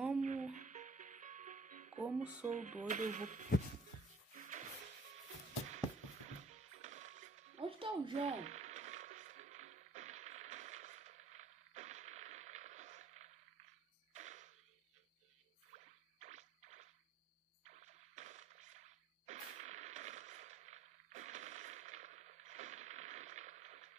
Como. Como sou doido, eu vou. Onde tá o João?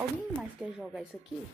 Alguém mais quer jogar isso aqui?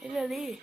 Ele ali.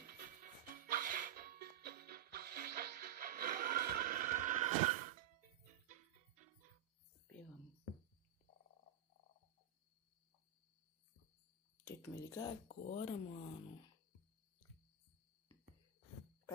Tem que me ligar agora, mano.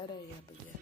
Pera aí, rapaziada.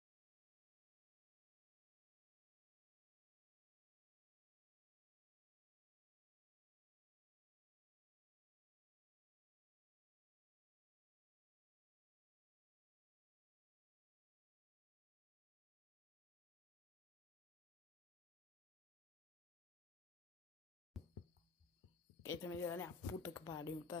Quem tá me ligando é a puta que pariu, tá?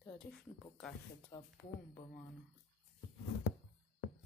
Tá, deixa eu ir pro caixa dessa pomba, mano.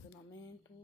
Treinamento.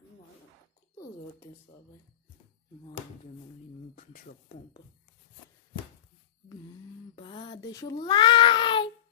Mano, quantos outros tem só, velho? Mano, eu não vi essa pomba. Hum, pá, deixa o like!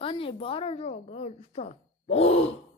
Anny, bora jogar essa porra!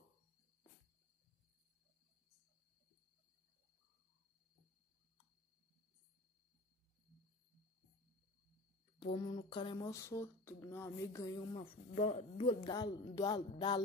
Pô, mano, o cara é mó sortudo. Meu amigo ganhou uma. Do, do, do, da,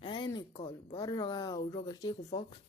É, Nicole, bora jogar o jogo aqui com o Fox?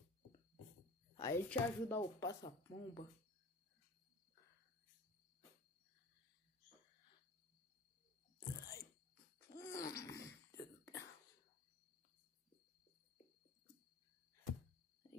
Aí te ajuda o passa-pomba.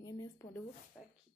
Ninguém me respondeu, eu vou ficar aqui.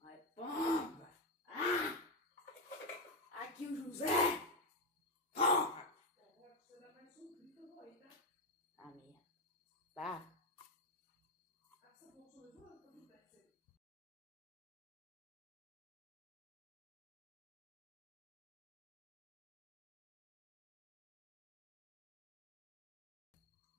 Vai, pomba! Ah! Aqui o José! Pomba! A minha. Tá?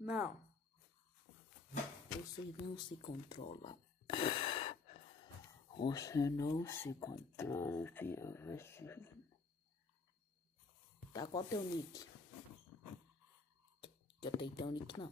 Não. Você não se controla. Você não se controla, filho. Tá, qual o teu nick? Eu tenho teu nick, não.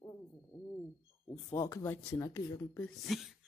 O, o, o Fox vai te ensinar que joga no PC.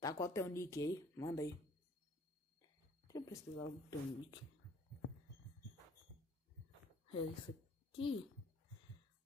Tá, qual é o teu nick aí? Manda aí. Deixa eu pesquisar o teu nick. É isso aqui.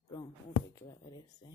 Pronto, vamos ver o que vai aparecer.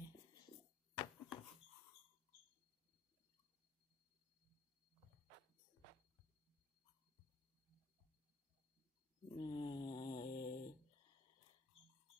É...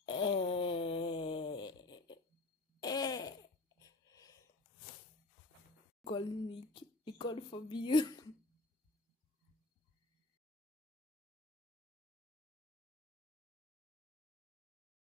É... É... Fabiano.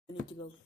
Nick logo.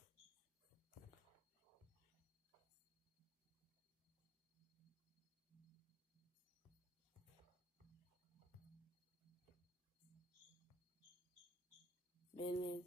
Beleza.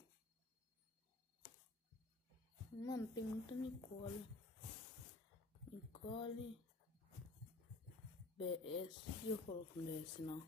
Mano, tem muita Nicole. Nicole. BS. E eu coloco BS não.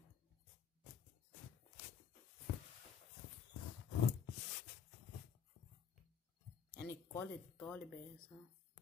É Nicole Tole BS.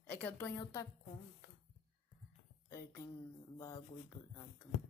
É que eu tô em outra conta. Aí tem bagulho do lado.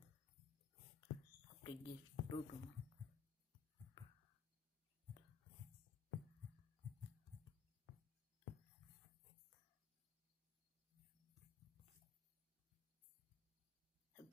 Preguiça tudo, mano.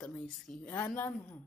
Também esqueci. Ah, não, não.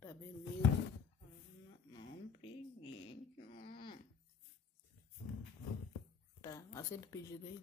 Tá beleza. Não, preguiça. Tá, aceita o pedido aí.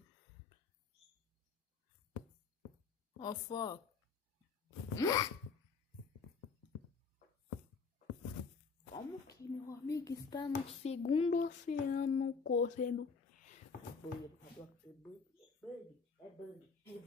Ó, foco. Como que meu amigo está no segundo oceano correndo? Bug, é bug, é bug, é bug, é bug. Que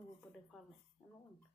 Não vou poder falar. Eu não lembro.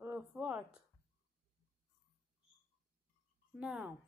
Ô, foto. Não.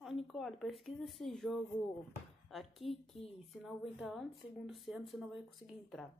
Ó, Nicole, pesquisa esse jogo aqui que senão vou entrar lá no segundo oceano, você não vai conseguir entrar.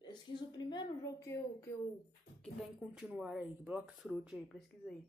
Pesquisa o primeiro jogo que eu. que eu. que tá em continuar aí. Blox Fruit aí, pesquisa aí.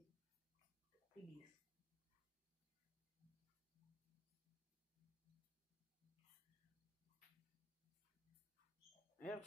Preguiça.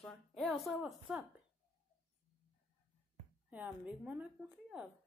Só. Eu só WhatsApp. É amigo, mas não é confiável.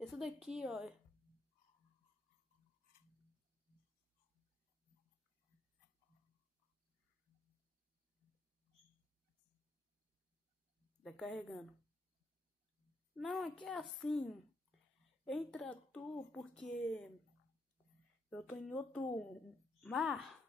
Esse daqui, ó. é- Tá carregando. Não, aqui é assim. Entra tu porque eu tô em outro mar.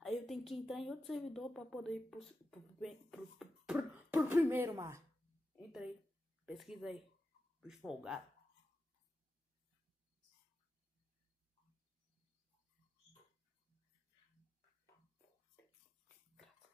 Aí eu tenho que entrar em outro servidor pra poder ir pro, pro, pro, pro, primeiro mar. Entra aí. Pesquisa aí. Bicho folgado.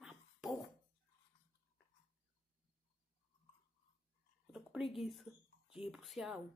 Ah, porra. Eu tô com preguiça de ir pro CA1.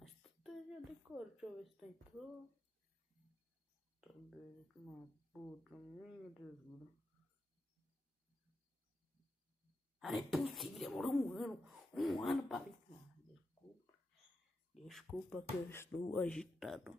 Acho que já decorou. Deixa eu ver se tu entrou. Também uma puta, meu Deus. mano. Ah, é possível, demorou um ano. Um ano pra. Ah, desculpa. Desculpa que eu estou agitado.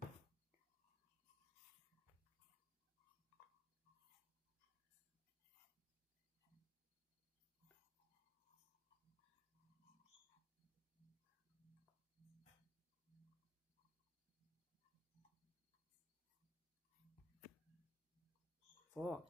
Fox.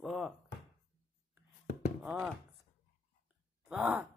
Fox. Fox. Fox.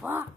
Fox.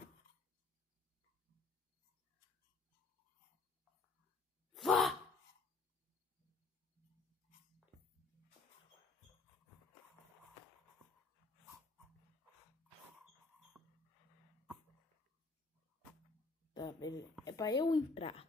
Tá, beleza. É pra eu entrar.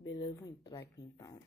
Beleza, vou entrar aqui então.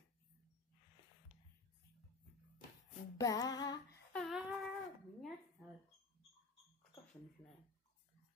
Bah, ah, minha. Ah, tô achando que né?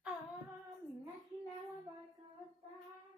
Ah, minha chinela vai cantar.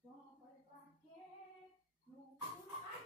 Só vai pra quê? Num pulo, ai.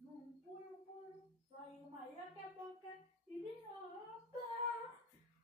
Num pulo, pulo. Saiu maior que a boca e de volta.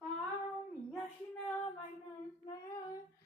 Ah, minha chinela vai cantar.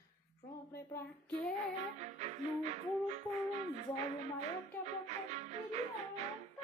Sofre pra quê? No pulo, pulo, os olhos maior que a boca idiota.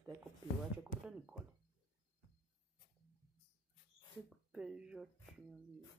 Até copiou, que é culpa da Nicole. PJ ali.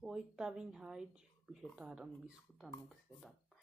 Oi, tava em raid. O bicho tá dando me escutar nunca, esse da Muito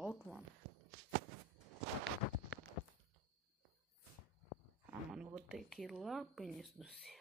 alto, mano. Ah, mano, eu vou ter que ir lá pro início do céu.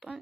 Tá,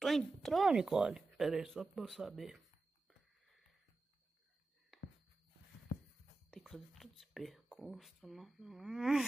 tô entrando, Nicole. Pera aí, só pra eu saber. Tem que fazer todo esse percurso, né?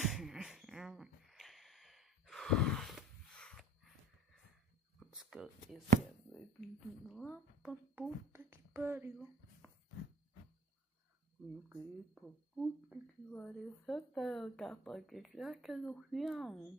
Que eu esqueci. Lá pra puta que pariu. Eu queria pra puta que pariu. Eu quero dar pra desgraça do fião.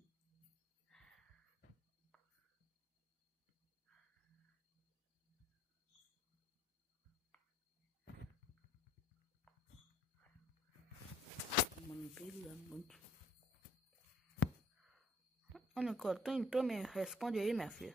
Mano, pelo amor de Nicole, tu entrou, me responde aí, minha filha.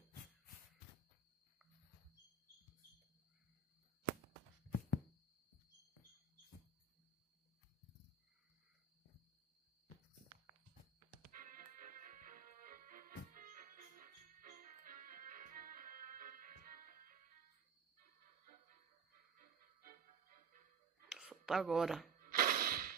Agora.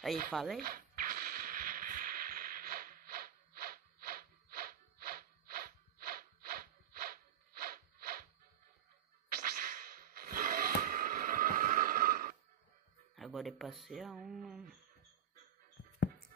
Aí, falei? Agora é passear uma.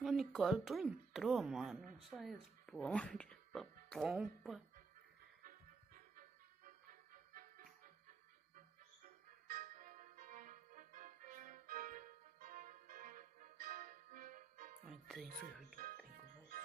O Nicole, tu entrou, mano. Só responde essa pompa. Tem servidor, tem conversa.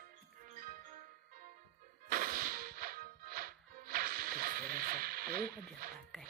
Esperar essa porra de atacar.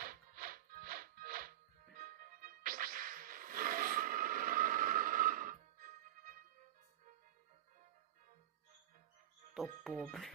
Tô pobre.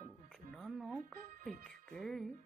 Não vou te dar não, cacete. Que isso?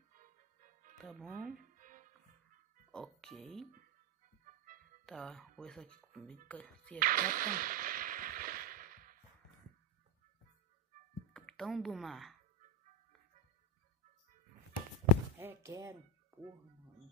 Tá bom. Ok. Tá, vou isso aqui comigo. Se é capitão. Capitão do mar. É, quero. Porra, mano.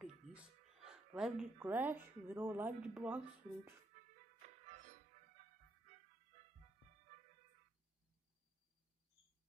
Que isso. Live de Crash virou live de Fruit.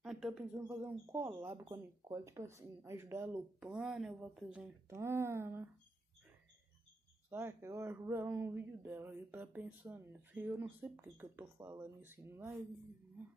Eu tô em fazer um collab com a Nicole, tipo assim, ajudar a Lupana, eu vou apresentando. Saca? Eu ajudo ela no vídeo dela. Eu tava pensando nisso. Eu não sei porque que eu tô falando isso em live. né?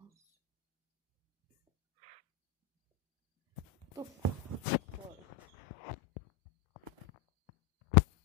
Nossa. Tô fora.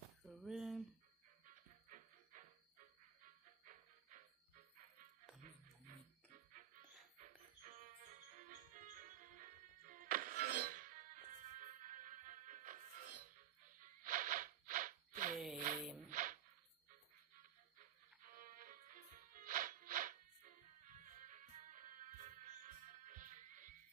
Deixa eu ver.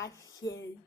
Tá cheio.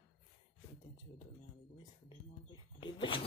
Eu tento servidor, meu amigo. Vai se fuder, não. Vai se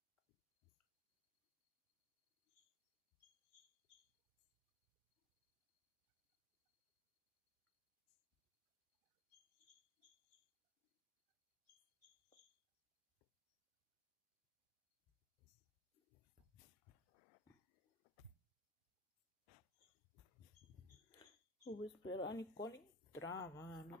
Eu vou esperar a Nicole entrar, mano.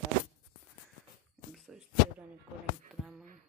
Tá. Eu só esperar a Nicole entrar, mano.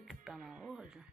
Que tá na loja.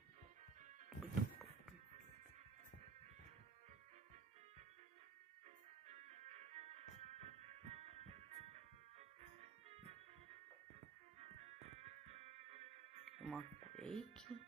Uma Quake.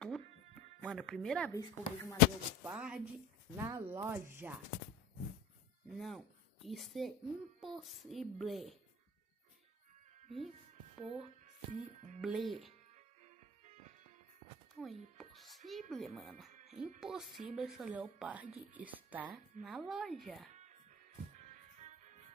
Put... Mano, a primeira vez que eu vejo uma Leopard na loja. Não, isso é impossível. Impossível. Não é impossível, mano. Impossível essa Leopard estar na loja.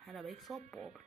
Ainda bem que sou pobre.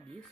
Preguiça.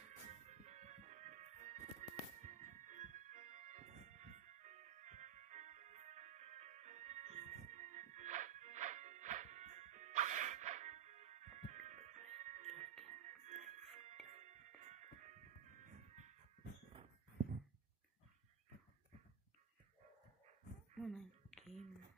Mano, aqui, mano. Tô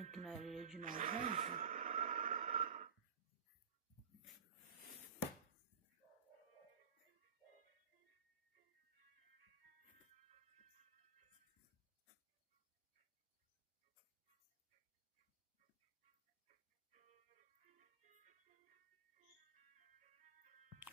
vendo aqui na areia de naranja.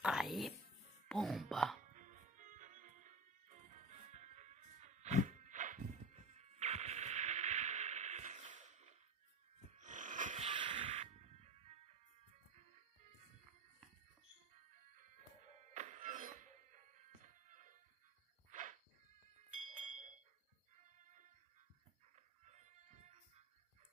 Aí, bomba.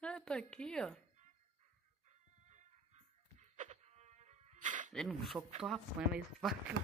É, tá aqui, ó. Eu não sou que tô rapando esse faca.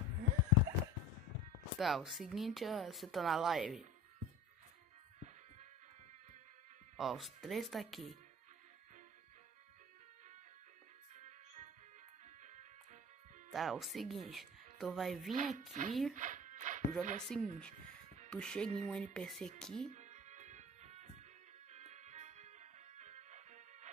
Tá, o seguinte, ó, você tá na live. Ó, os três tá aqui. Tá, o seguinte, tu vai vir aqui. O jogo é o seguinte, tu chega em um NPC aqui.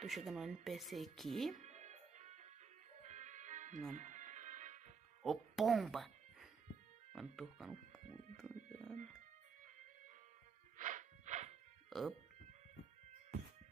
Tu chega no NPC aqui. Não. Ô pomba! Mano, tô ficando puto.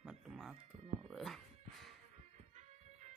Mas tu matou, não, velho.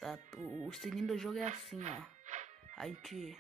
Tá, o, seguinte do jogo é assim, ó. A gente.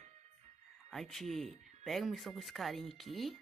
A gente pega a missão com esse carinha aqui.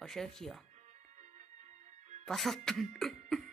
Ó, chega aqui, ó. Passa tudo.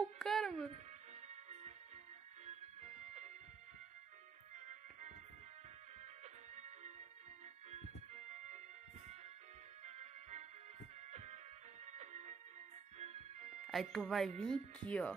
O cara, mano. Aí tu vai vir aqui, ó.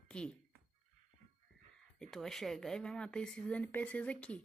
Aqui. Aí tu vai chegar e vai matar esses NPCs aqui.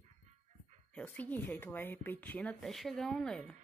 É o seguinte, aí tu vai repetindo até chegar um level.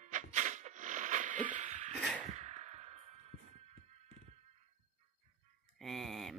É...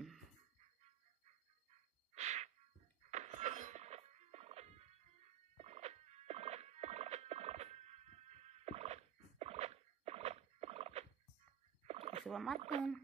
Você vai matando.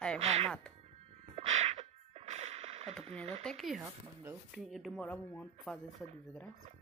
Aí, vai, mata. Eu tô aprendendo até que rápido, mano. Eu, eu demorava um ano pra fazer essa desgraça.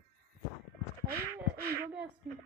Aí, jogo é assim.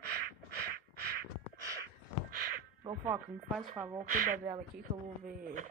Ô, Foca, me faz favor, cuida dela aqui que eu vou ver.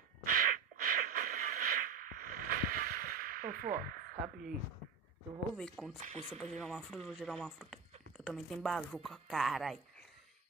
Ô, Foca, rapidinho. Eu vou ver quanto custa pra gerar uma fruta. Eu vou gerar uma fruta. Eu também tenho bazuca, carai.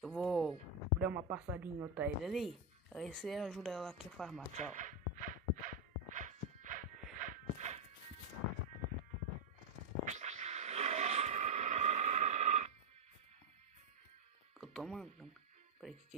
Eu vou dar uma passadinha outra ilha ali. Aí você ajuda ela aqui a farmar. Tchau.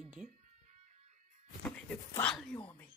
Que? Fale, homem!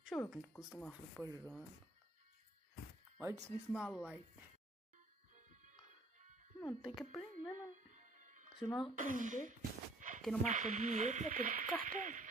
Deixa eu ver quanto custa uma pra jogar. Olha isso na live. Mano, tem que aprender, mano. Se não aprender, que não marca dinheiro, tudo pro cartão.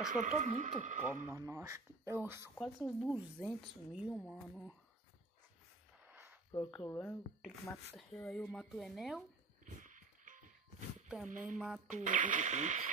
Acho que eu tô muito pobre, mano. Acho que é uns, quase uns 200 mil, mano. Pelo que eu lembro, tem que matar. Aí eu mato o Enel. Eu também mato o, o,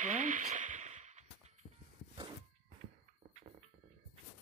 Frank.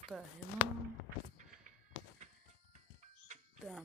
Tá, Renan. Tá.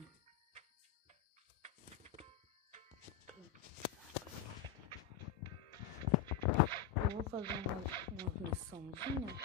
Eu vou fazer umas, umas missãozinhas.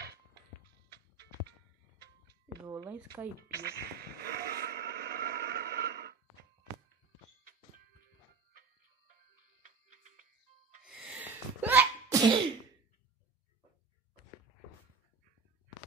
Eu vou lá em Skype.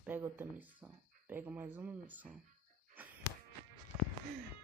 Pega outra missão. Pega mais uma missão.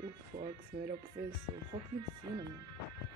O Fox, melhor professor. O Fox ensina, mano.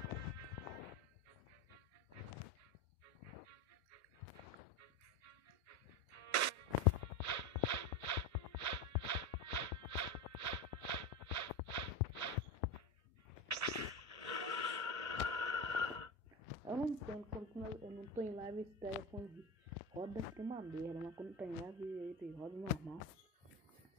Quando tô em live, esse telefone roda que uma merda, mas quando tá em live, ele roda normal.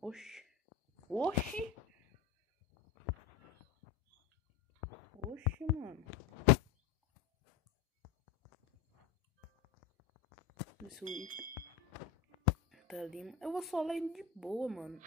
Oxi. Oxi. Oxi, mano. Isso aí. Tá ali. Eu vou só ler de boa, mano.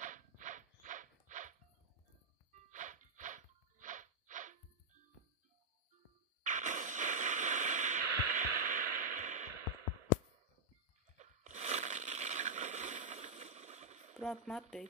Pronto, matei.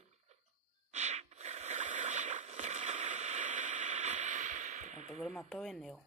Pronto, agora matou o Enel.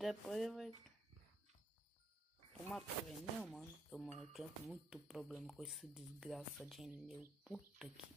Depois vai. Matar o Enel, mano. Eu, mano, eu tenho muito problema com esse desgraça de Enel. Puta que.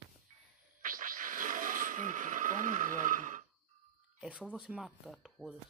Gente, como joga? É só você matar todas.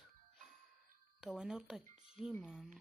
Então o Enel tá aqui, mano.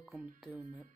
Welcome to net.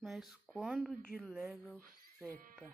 Mas quando de level seta?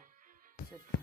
Seta.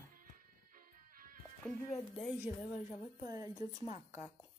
Quando tiver 10 de level já vai pra ilha dos macacos.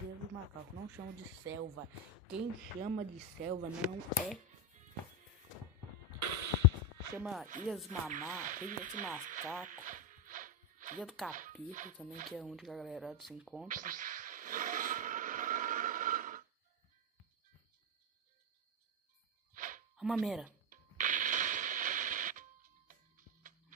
Ilha dos macacos, não chama de selva. Quem chama de selva não é. Chama Ilha dos Mamá, Ilha dos Macacos, Ilha do Capítulo também, que é onde a galera se encontra. Uma mera.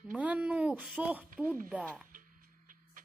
Mano, sortuda.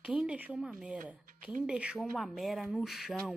Quem deixou uma mera? Quem deixou uma mera no chão?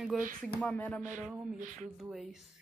Agora eu consegui uma mera merômetro do Ace.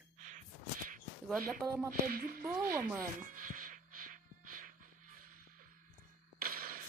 Agora dá pra matar de boa, mano.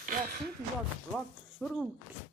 É assim que joga bloco fruto.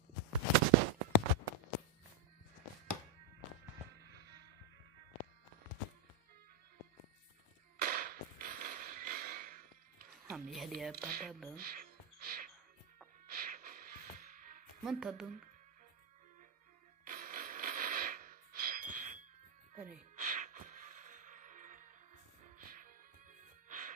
A merda é pra tá dando. Mano, tá dando. Peraí.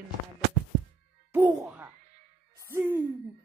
De nada. Porra! Sim!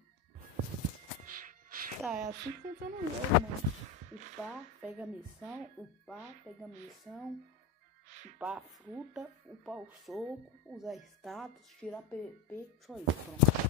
Tá, é assim que funciona o jogo, né? upar, pega a missão, upar, pega a missão, upar a fruta, upar o soco, usar status, tirar PVP, só isso, pronto.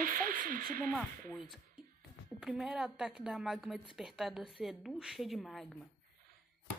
Não faz sentido uma coisa. O primeiro ataque da magma despertada ser ducha de magma.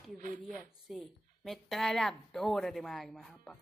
Deveria ser metralhadora de magma, rapaz.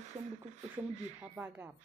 Eu chamo, eu chamo de rabagato.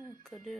Ah, cadê?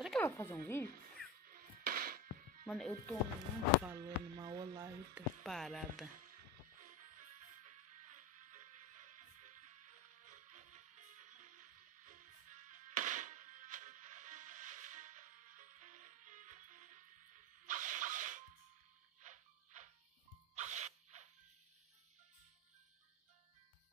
Será que ela vai fazer um vídeo? Mano, eu tô falando uma tá parada.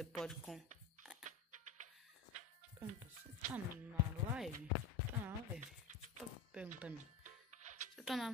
Você pode com. Pergunta, você tá na live? Tá na live? Tá perguntando. Você tá na.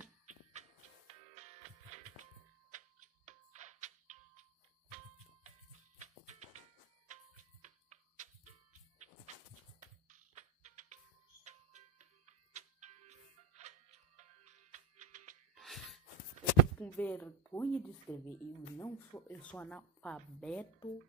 Com vergonha de escrever. Eu não sou. Eu sou analfabeto.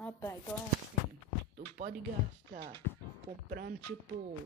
Ah tá, então é assim. Tu pode gastar comprando tipo.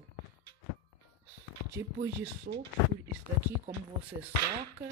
Tipos de soco, isso daqui, como você soca.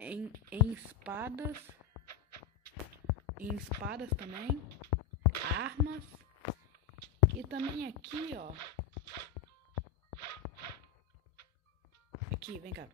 Em, em espadas. Em espadas também. Armas. E também aqui, ó. Aqui, vem cá.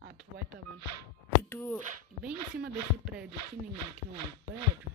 Ah, tu vai tá vendo. E tu, bem em cima desse prédio aqui, ninguém aqui não é um prédio.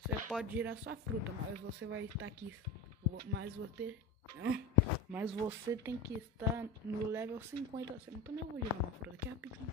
Você pode girar sua fruta, mas você vai estar aqui. Mas você. Mas você tem que estar no level 50. Você não também vou girar uma fruta aqui rapidinho.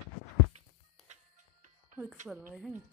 Olha que foda, gente.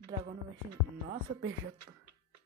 Dragão no vestinho. Nossa, PJ.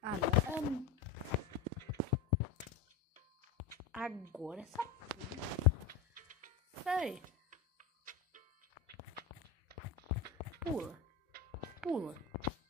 Ah, não. É... agora essa. Peraí. Pula. Pula.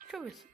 Deixa eu ver se.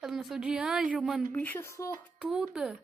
Ela nasceu de anjo, mano. Bicha sortuda.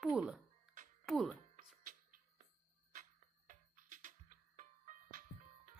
Pula. Pula.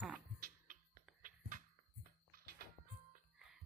Ah.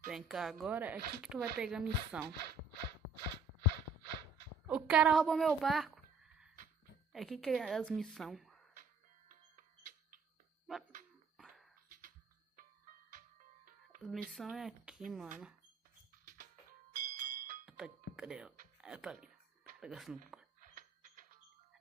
Vem cá agora. É aqui que tu vai pegar missão. O cara roubou meu barco. É aqui que é as missões. A missão é aqui, mano. Tá, cadê ela? Ela tá ali.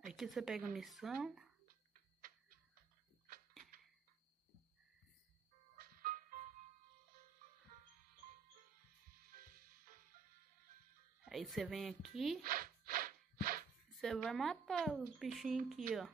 Aqui você pega a missão. Aí você vem aqui. Você vai matar os bichinhos aqui, ó.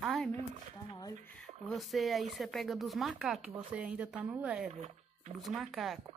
Ai, meu, tá na live. Você aí você pega dos macacos, você ainda tá no level dos macacos.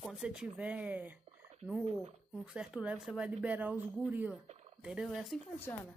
Quando você tiver no um certo level, você vai liberar os gorila. Entendeu? É assim que funciona.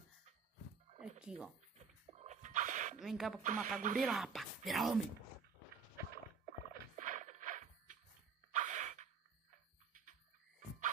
Aqui, ó. Vem cá pra tu matar gorila, rapaz. Vira homem.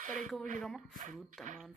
Peraí que eu vou girar uma fruta, mano.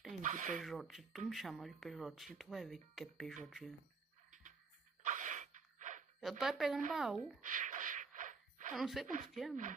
Entendi, PJ. Tu me chamar de PJ, tu vai ver o que é PJ. Eu tô pegando baú. Eu não sei quantos que é, mano.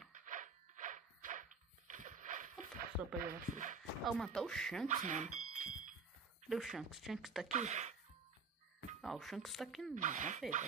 Só pegar a fruta. Ah, matar o Shanks, mano. Cadê o Shanks? Shanks tá aqui? Ah, o Shanks tá aqui não, velho.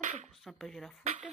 Eu tô custando pra girar fruta.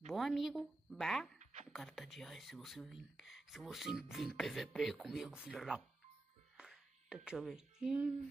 Bom amigo. Bah. O cara tá de ai se você vir. Se você vir PVP comigo, filho da. Deixa eu ver aqui.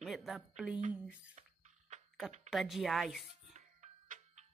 Me dá, please. Tá de ice.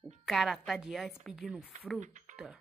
O cara tá de ice pedindo fruta.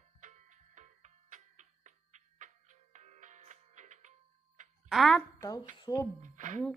Ah, tá. Eu sou burro.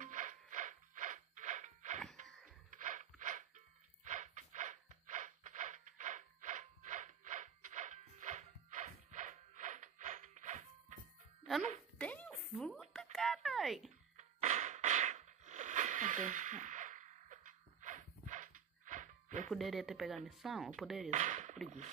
Eu não tenho fruta, carai. Eu poderia ter pegado a missão? Eu poderia, preguiça.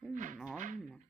Um nove, mano.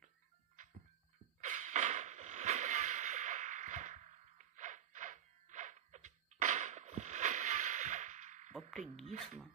Ó preguiça, mano.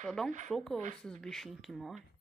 Só dá um soco esses bichinhos que morrem.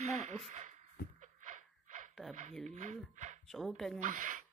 Não, os... Tá. Só vou pegar um...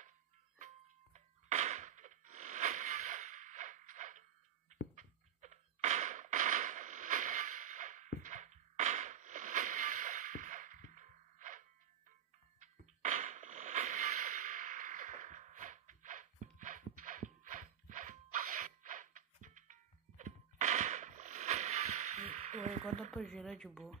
pra girar de boa.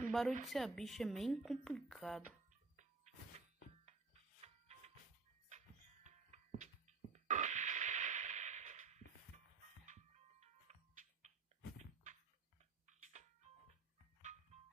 O barulho de ser a bicha é meio complicado.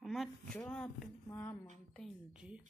Uma job, mama, entendi.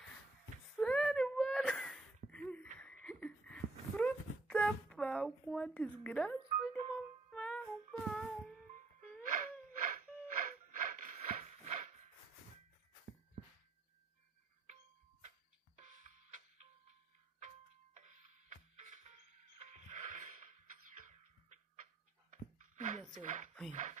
这哎呀。